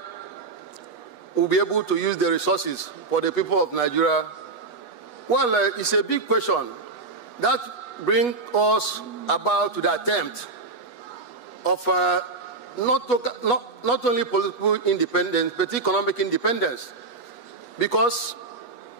will be able to use the resources for the people of Nigeria, well, uh, it's a big question. That brings us about to the attempt of uh, not, to, not, not only political independence, but economic independence. Because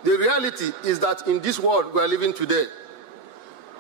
the reality is that in this world we are living today,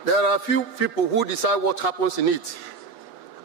there are few people who decide what happens in it.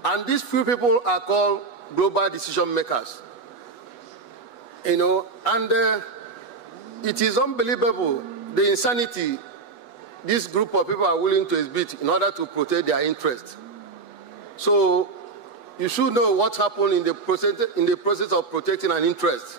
And these few people are called global decision makers. You know, and uh, it is unbelievable the insanity this group of people are willing to exhibit in order to protect their interests. So you should know what happened in the process, in the process of protecting an interest.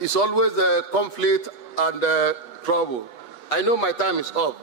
It's always a conflict and uh, trouble. I know my time is up,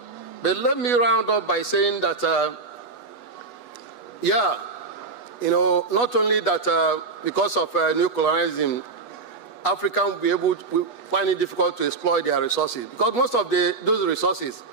but let me round up by saying that, uh, yeah, you know, not only that uh, because of uh, new colonialism, Africa will be able to find it difficult to exploit their resources because most of the, those resources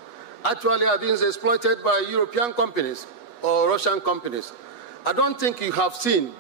actually are being exploited by European companies or Russian companies. I don't think you have seen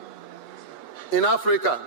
in Africa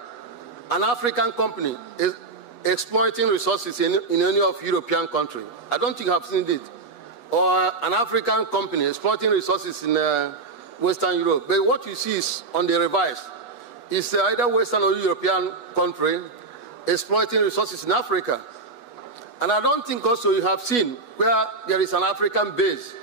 an African company is exploiting resources in, in any of European country. I don't think I've seen it. Or an African company exploiting resources in uh, Western Europe. But what you see is on the revise is either Western or European country exploiting resources in Africa. And I don't think also you have seen where there is an African base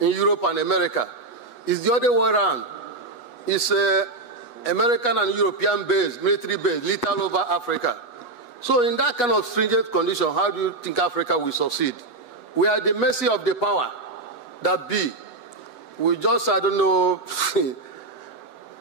in Europe and America. It's the other way around. It's uh, American and European base, military base, little over Africa. So in that kind of stringent condition, how do you think Africa will succeed? We are the mercy of the power that be. We just, I don't know,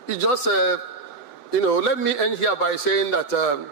it just, uh, you know, let me end here by saying that um,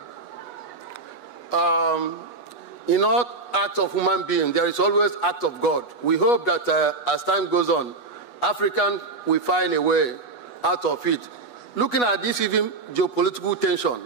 um, in all acts of human being, there is always act of God. We hope that uh, as time goes on, African will find a way out of it. Looking at this even geopolitical tension,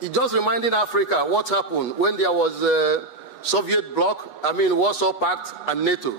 it just reminding Africa what happened when there was a Soviet bloc, I mean Warsaw Pact and NATO.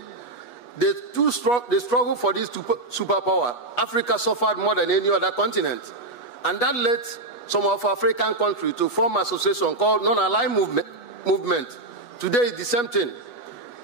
The two strong, struggle for this superpower, Africa suffered more than any other continent. And that led some of African countries to form an association called Non-Aligned movement, movement. Today it's the same thing.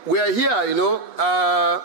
We are here, you know, uh,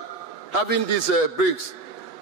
having these uh, BRICS.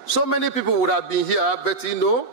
So many people would have been here, but you know,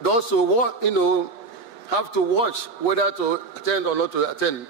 those who you know have to watch whether to attend or not to attend.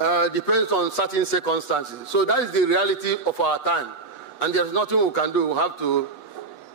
Uh, depends on certain circumstances. So that is the reality of our time. And there's nothing we can do. We have to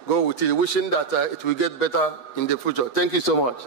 go with it, wishing that uh, it will get better in the future. Thank you so much.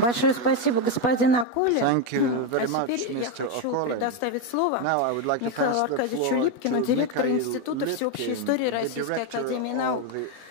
Большое спасибо, господин Аколе. Thank you very а much, теперь Mr. я хочу Akole. предоставить слово Now I would like to Михаилу Аркадьевичу floor Липкину, to директору Mikhail Института всеобщей истории the Российской Академии of наук.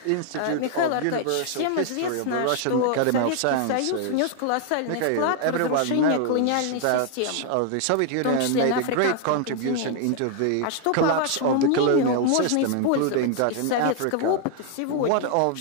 Э, Михаил Аркадьевич, всем известно, что Советский Союз внес колоссальный вклад в разрушение колониальной системы, в том числе на африканском континенте. А что, по вашему мнению, можно использовать из советского опыта сегодня,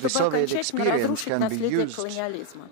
чтобы окончательно разрушить наследие колониализма?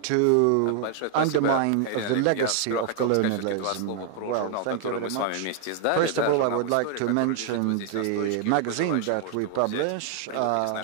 Well, thank you very much. First of all, I would like to mention the magazine that we publish, uh,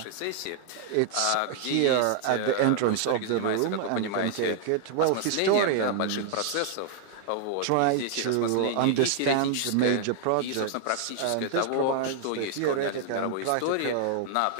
It's here at the entrance of the room and you can take it. Well, historians try to understand the major projects, and this provides the theoretical and practical uh,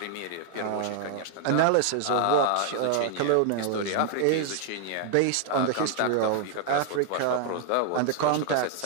analysis of what uh, colonialism is based on the history of Africa and the contacts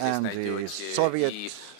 and the Soviet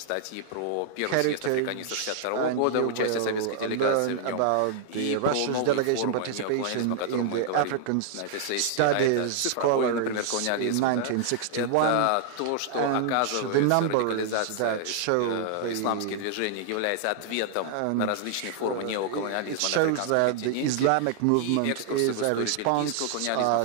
статьи про первый съезд африканистов 62 года, участие советской делегации в нем и про новые формы колониализма, о котором мы говорим на этой сессии, а это цифровой, например, колониализм. Да? Это то, что оказывается радикализация э, исламские движения является ответом на различные формы неоколониализма на африканском континенте и экскурсы в историю бельгийского колониализма,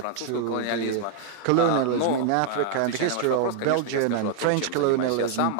французского колониализма. Colonialism in Africa and the а, history of Belgian and French colonialism,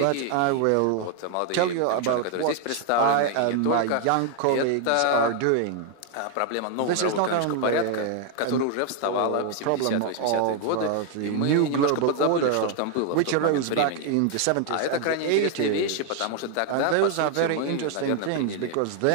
but I will tell you about what I and my young colleagues are doing. А, проблема нового экономического порядка, которая уже вставала в 70-80-е годы, и мы немножко подзабыли, что же там было в тот момент времени. А это крайне интересные вещи, потому что тогда, по сути, мы, наверное, приняли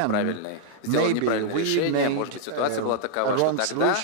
правильный сделал неправильное решение, может быть, ситуация была такова, что тогда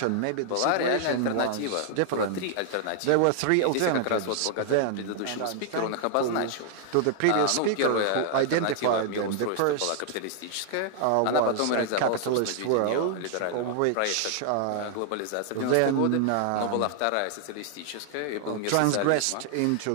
была реальная альтернатива. Было три альтернативы. И здесь я как раз вот благодаря предыдущему спикеру он их обозначил. А, ну, первая альтернатива мироустройства была капиталистическая, она потом реализовалась в неолиберального проекта э, глобализации в 90-е годы, но была вторая социалистическая, и был мир социализма.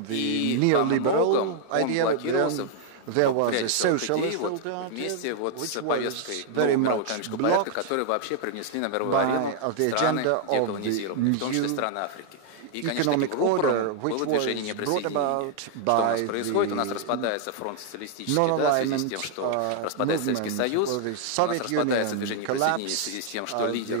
И во многом он блокировался there was a socialist вот, вместе вот с повесткой нового мирового экономического порядка, которые вообще привнесли на мировую арену страны деколонизированные, в том числе страны Африки. И, конечно, таким рупором было движение неприсоединения. Что у нас происходит? У нас распадается фронт социалистический, да, в связи с тем, что uh, распадается Советский Союз, у нас распадается движение неприсоединения в связи с тем, что лидер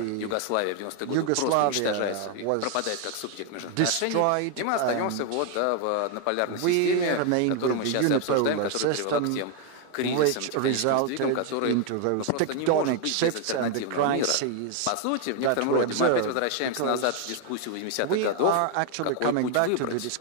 Югославии в 90-е годы просто уничтожается и пропадает как субъект международных отношений. И мы остаемся вот да, в однополярной системе, которую мы сейчас и обсуждаем, которая привела к system, кризисам, тектоническим сдвигам, которые ну, просто не может быть без альтернативного мира. По сути, в некотором роде мы опять возвращаемся назад в дискуссию 80-х годов, какой путь выбрать.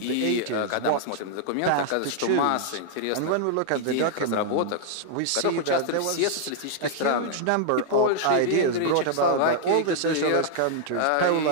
И э, когда мы смотрим на документы, оказывается, что масса интересных идей, разработок, в которых участвовали все социалистические страны, и Польша, и Венгрия, э, и Чехословакия, и ГДР,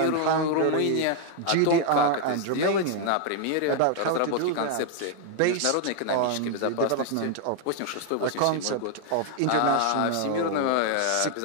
и Румыния, о том, как это сделать на примере разработки концепции международной экономической безопасности concept of international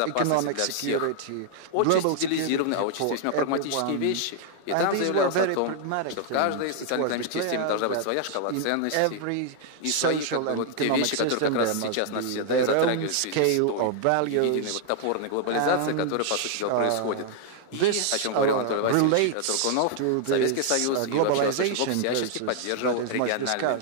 economic security, global security for everyone. И там заявлялось о том, что в каждой социально-экономической системе должна быть своя шкала ценностей и свои как бы, вот, те вещи, которые как раз сейчас нас все да, затрагивают в связи с той единой вот, топорной глобализацией, которая, по сути дела, происходит. This, о чем говорил Анатолий Васильевич Туркунов, Советский Союз и вообще всячески поддерживал региональные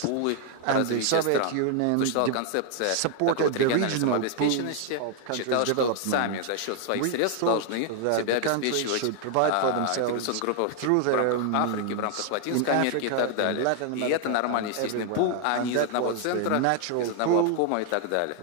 пулы развития стран. Существовала концепция такой вот региональной самообеспеченности, считалось, что сами за счет своих средств должны себя обеспечивать а, интервенционные группы в рамках Африки, в рамках Латинской Америки и так далее. И это нормальный естественный пул, а не из одного центра, из одного обкома и так далее.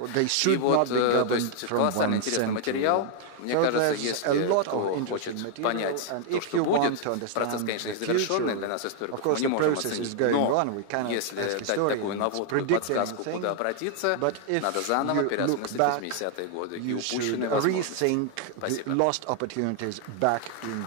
И вот, то есть колоссально интересный материал. Мне кажется, если кто хочет понять то, что будет, процесс, конечно, не завершенный для нас, историков, мы не можем оценить. Но если дать такую наводку, подсказку, куда обратиться, надо заново переосмыслить 80-е годы и упущенные возможности. Спасибо.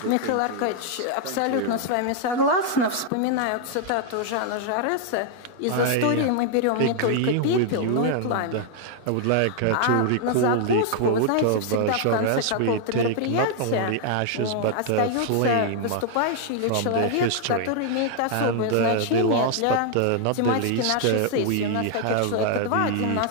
Михаил Аркадьевич, абсолютно с вами согласна. Вспоминаю цитату Жана Жареса из истории мы берем не только пепел, но и пламя. I would like uh, to recall the quote of uh, Jaurès, we take not only ashes but uh, flame from the history. And uh, the last but uh, not the least, uh, we have uh, the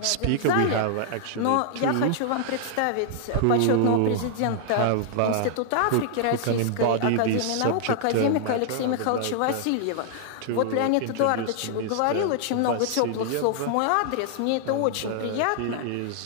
speaker, we have actually Но я хочу вам представить почетного президента Института Африки Российской Академии Наук, академика Алексея Михайловича Васильева. Вот Леонид Эдуардович говорил очень много теплых слов в мой адрес, мне это очень приятно,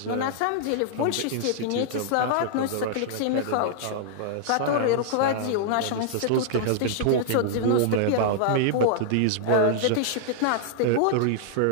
но на самом деле в большей степени эти слова относятся к Алексею Михайловичу, который руководил нашим институтом с 1991 по 2015 год,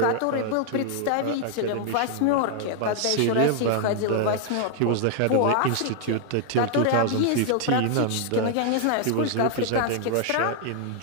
который был представителем восьмерки, когда еще Россия входила в восьмерку, по Африке, который объездил практически, ну я не знаю, сколько африканских стран,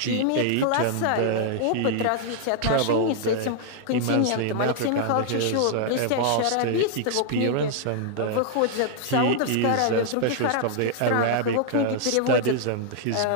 и имеет колоссальный опыт развития отношений с этим континентом. Алексей Михайлович еще блестящий аравист, его книги выходят в Саудовской Аравии, в других арабских странах. Его книги переводят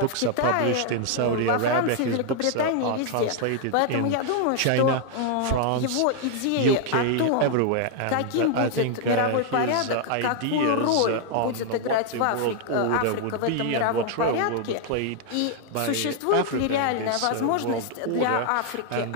в Китае, во Франции, Великобритании, везде. Поэтому я думаю, что его идеи о том, каким будет мировой порядок, какую роль будет играть в Африке, Африка в этом мировом порядке, и существует ли реальная возможность возможность для Африки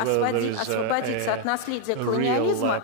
освободиться от наследия колониализма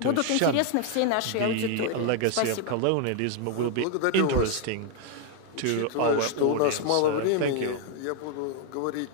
будут интересны всей нашей аудитории. Спасибо. Благодарю вас. Учитывая, что у нас мало времени, я буду говорить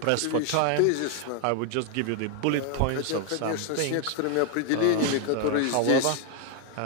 pressed for time, I would just give you the bullet points of some things. Uh, however,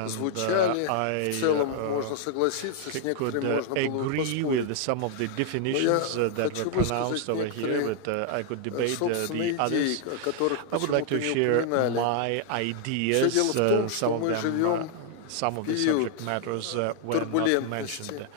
звучали. В целом можно согласиться, с некоторыми можно было бы поспорить. some of the definitions that were pronounced over here, but I could debate the others. I would like to share my ideas, some of them, some of the subject matters were not mentioned.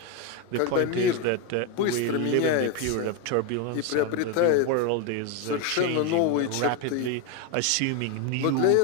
The point is that uh, we live in a period of turbulence and the world is uh, changing rapidly, assuming new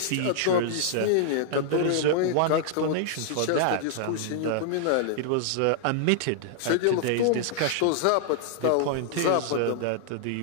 features. Uh, and there is uh, one explanation for that, and uh, it was uh, omitted at today's discussion. The point is that the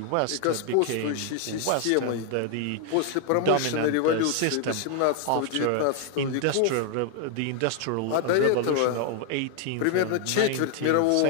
West became West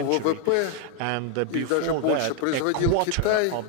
and the dominant system after industrial, the industrial revolution of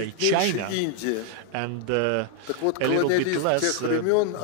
18th and 19th четверть мирового ВВП and uh, before that, a quarter of the GNP and uh, a little bit less uh,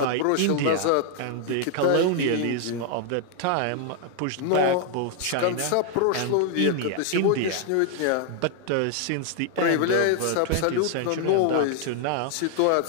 by India. And the colonialism of that time pushed back both China and India. India. But uh, since the end of uh, the 20th century and up to now,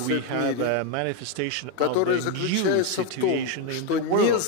we have a manifestation of a new situation in the world.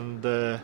And uh,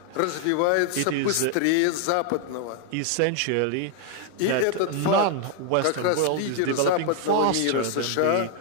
it is uh, essentially that non-Western world is developing faster США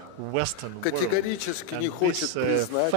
категорически не хочет признать,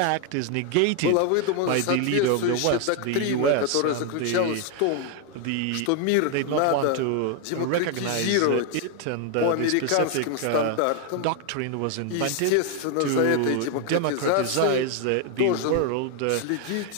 была выдумана соответствующая доктрина, которая заключалась в том, the, что мир they not want to recognize it, and uh, the specific uh, doctrine was invented to democratize the, the world uh,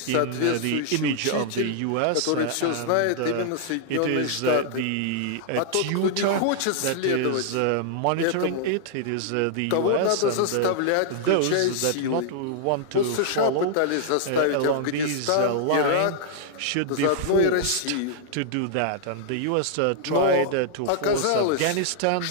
in uh, the image of the U.S. Uh, and, uh, it is uh, the uh, tutor that is uh, monitoring it. It is uh, the U.S. and uh, those that not want to follow uh, along these uh, lines should be forced to do that. And the U.S. Uh, tried uh, to force Afghanistan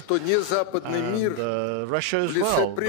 and uh, Russia as well. But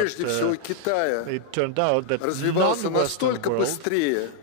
it turned out that non-Western world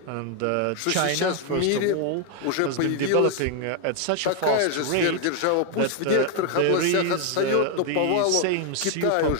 and China, first of all, has been developing at such a fast rate that there is the same superpower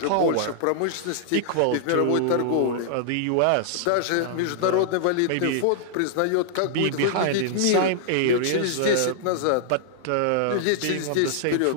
equal to the U.S. Даже Международный валютный фонд признает, как будет выглядеть разделить мир areas, через 10 назад. But uh, лет через 10 вперед.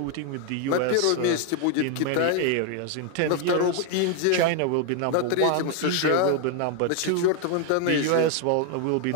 На первом месте будет Китай, на втором Индия, на третьем США, на четвертом Индонезия,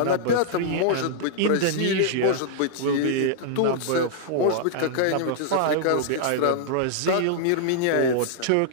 а на пятом может быть Бразилия, может быть и Турция, может быть какая-нибудь из африканских стран. Так мир меняется.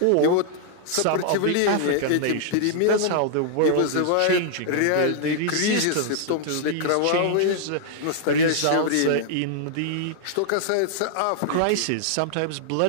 И вот сопротивление этим переменам и вызывает реальные кризисы, в том числе кровавые, в настоящее время. Что касается Африки,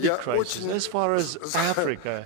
я очень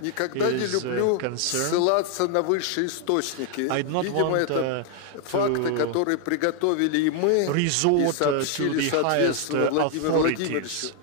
никогда не люблю ссылаться на высшие источники. Видимо, это факты, которые приготовили и мы, и сообщили соответственно Владимиру Владимировичу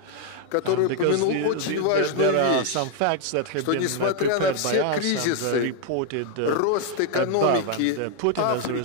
который упомянул очень важную вещь, что несмотря на все кризисы, рост экономики Африки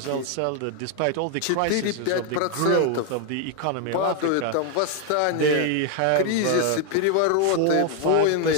4-5% падают там восстания, кризисы, перевороты, войны,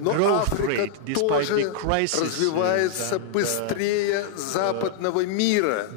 но Африка тоже развивается быстрее западного мира.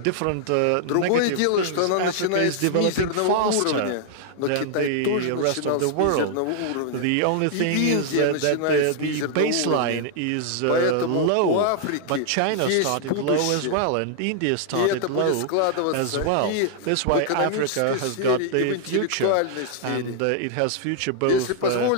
Другое дело, что она начинает с мизерного уровня, но Китай тоже начинал с мизерного world. The only thing is that, that uh, the, the baseline is uh, low, but China started low as well, and India started low as well. That's why Africa has got the future, and uh, it has future both uh,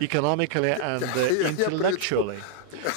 economically and intellectually.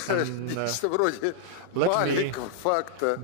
And, uh, uh let me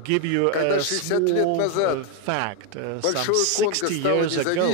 give you a small uh, fact. Uh, some 60 years ago,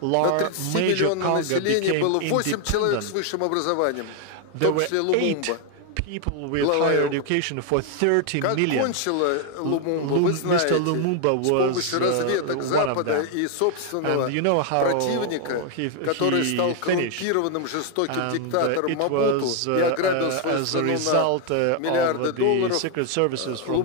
На 30 миллионов населения было 8 человек с высшим образованием, в том числе Лумумба. People with higher education for 30. Как кончила Лумумба, вы знаете, Mr. Lumumba was, с помощью э, разведок Запада и собственного And you know how противника, he, he который стал коррумпированным жестоким And э, диктатором Мабуту was, и э, ограбил свою страну на миллиарды долларов, Secret Services from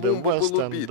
Лумумба the West был убит.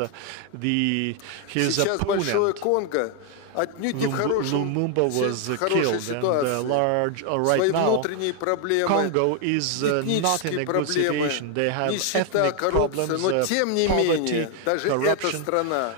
The, his Сейчас opponent, Большое Конго отнюнь не в хорошем, в хорошей ситуации. Large, right Свои внутренние проблемы, Congo is not in a. They have нищета, ethnic но тем не менее, даже эта страна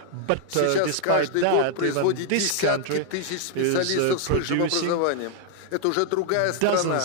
сейчас каждый год производит десятки тысяч специалистов с высшим образованием. Это уже другая страна,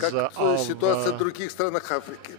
как ситуация в других странах Африки.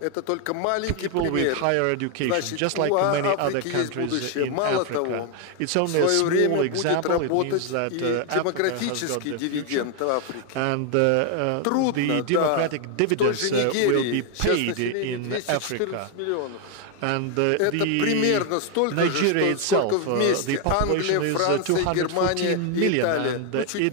это только маленький People пример. With higher education, Значит, just like у many other countries in Africa. того, it's only a small example. It means that uh, демократический дивиденд в Африке. And uh, uh, Трудно, the democratic да. dividends uh, will be paid in Africa. Миллионов. Это примерно столько же, сколько вместе Англия, Франция, Германия и Италия, ну, чуть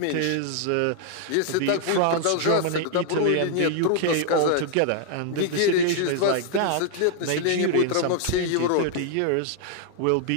меньше. Если так будет продолжаться, к добру или нет, трудно сказать. Нигерия через 20-30 лет население будет равно всей Европе.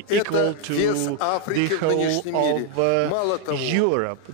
Это вес Африки в нынешнем мире. Мало того,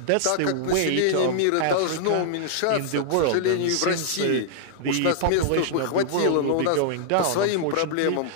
так как население мира должно уменьшаться, к сожалению, и в России, Уж нас места бы хватило, но у нас по своим проблемам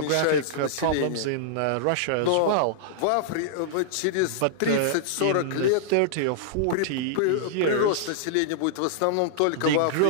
уменьшается население. Но в Африке э, через 30-40 лет прирост населения будет в основном только в Африке,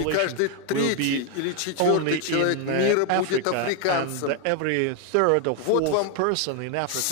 и каждый третий или четвертый человек мира будет африканцем. Вот вам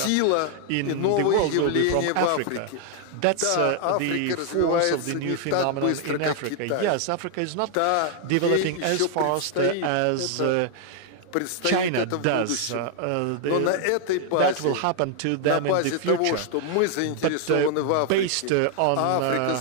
сила и новые явления в Африке. That's uh, the force of the new phenomenon in Africa. Yes, Africa is not developing as fast as uh, China does. Uh, uh, that will happen to them in the future. But uh, based uh, on uh,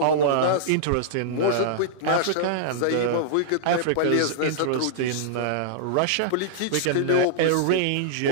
our interest in uh, Africa and Africa's interest in Russia, we can arrange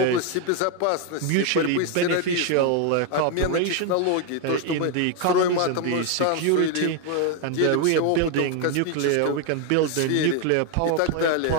mutually beneficial cooperation in the economies and the security, and we are building nuclear, we can build a nuclear power plant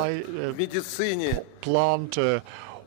plant uh,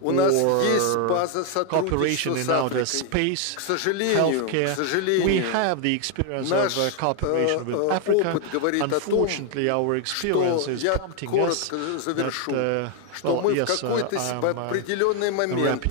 or cooperation in outer space, healthcare. We have the experience of uh, cooperation with Africa. Unfortunately, our experience is prompting us that что мы в какой-то определенный момент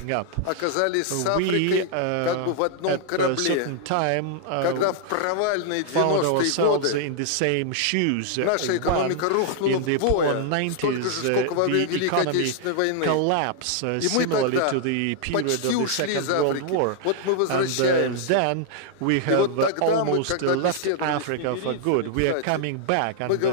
оказались с Африкой как бы в одном корабле. Когда в провальные 90-е годы наша экономика рухнула вдвое, столько же, сколько во время Великой Отечественной войны. И мы тогда почти ушли из Африки. Вот мы возвращаемся. we have almost left Africa for good. We are coming back. And when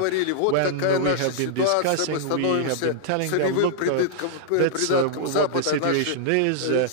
we have been we look, uh, that's uh, what the situation is. Uh,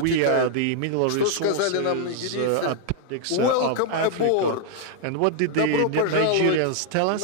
we are the mineral resources uh, appendix of Africa. And what did the Nigerians tell us?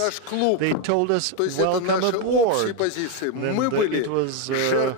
They told us, welcome aboard. And it was uh,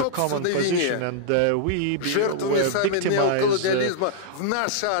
our common position, and uh, we were victimized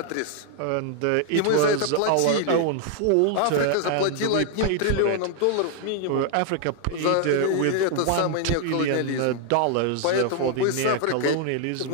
адрес. And uh, it was our own fault, Африка заплатила одним триллионом долларов минимум Africa paid uh, with one trillion dollars for the neocolonialism,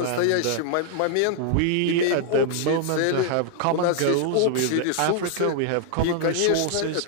and we at the moment have common goals with Africa. We have common resources,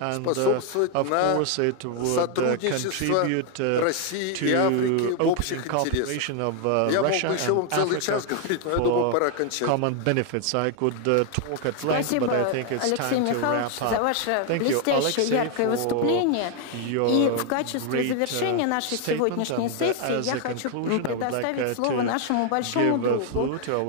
and uh, of course it would uh, contribute uh, to opening cooperation of uh, Russia and Africa for common benefits. I could uh, talk at length, Спасибо, but I think it's Алексей time Михайлович, to wrap за up. ваше Thank блестящее, you, яркое выступление. И в качестве завершения нашей сегодняшней сессии я хочу предоставить слово нашему большому другу,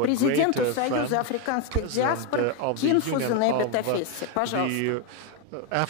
президенту Союза африканских диаспор Кинфу Занебе Тафесси. Пожалуйста. Mr.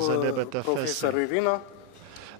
Zanebe профессор Ирина.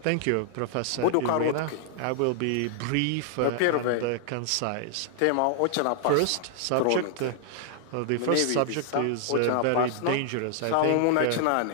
Thank you, Professor Буду Irina. короткий. I will be brief uh, Первый. and uh, concise. Тема очень опасна. First subject, uh, the first subject is uh, very dangerous. I think uh,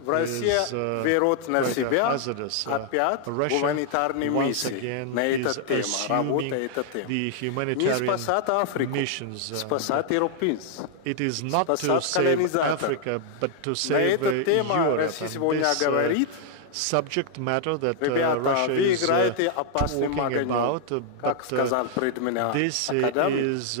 в России uh, берет на себя uh, опять гуманитарные миссии на эту тему, работа эта тема. Не спасать Африку, спасать европейцев, спасать колонизаторов. На эту uh, тему Россия сегодня говорит, subject matter that uh, Russia is uh, talking about, uh, but uh, this is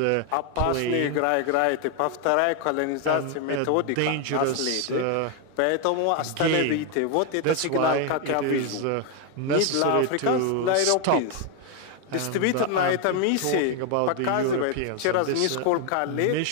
uh, playing an, a dangerous uh, Поэтому остановите. Вот это сигнал как к терроризму. Не для африканцев, для европейцев. Действительно, эта миссия показывает через несколько лет,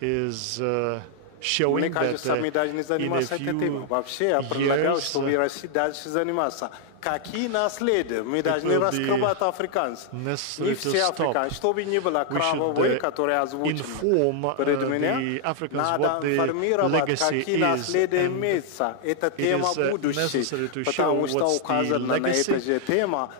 is uh, showing Мне кажется, мы должны заниматься этой темой. Вообще, я предлагаю, чтобы Россия дальше заниматься какие наследия. Мы должны раскрывать африканцев. Не все африканцы, чтобы не было кровавой, которая озвучены перед меня. Надо информировать, какие наследия имеются. Это тема будущей, потому что указано на этой же тема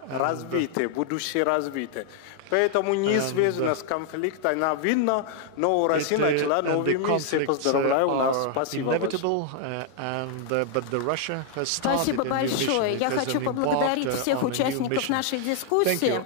развитие, будущее развитие. Поэтому неизвестно с конфликта она винна, но у России начала новый миссии. Поздравляю вас, Спасибо Спасибо большое. Я хочу поблагодарить всех участников нашей дискуссии.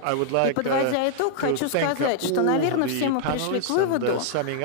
И подводя итог, хочу сказать, что, наверное, все мы пришли к выводу,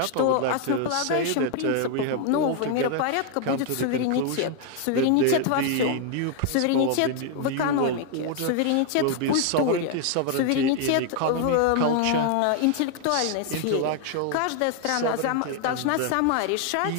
что основополагающим принципом нового миропорядка будет суверенитет. Суверенитет во всем. Суверенитет в экономике, суверенитет в культуре, суверенитет в Эм, интеллектуальной сфере. Каждая страна должна сама решать,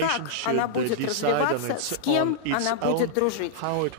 как она будет развиваться, с кем она будет дружить.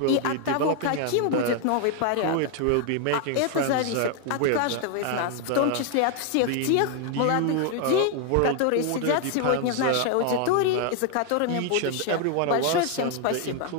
И от того, каким будет новый порядок, а это зависит от каждого из нас, в том числе от всех тех молодых людей, которые сидят сегодня в нашей аудитории и за которыми будущее. Большое всем спасибо.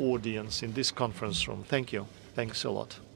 audience in this conference room. Thank you. Thanks a lot.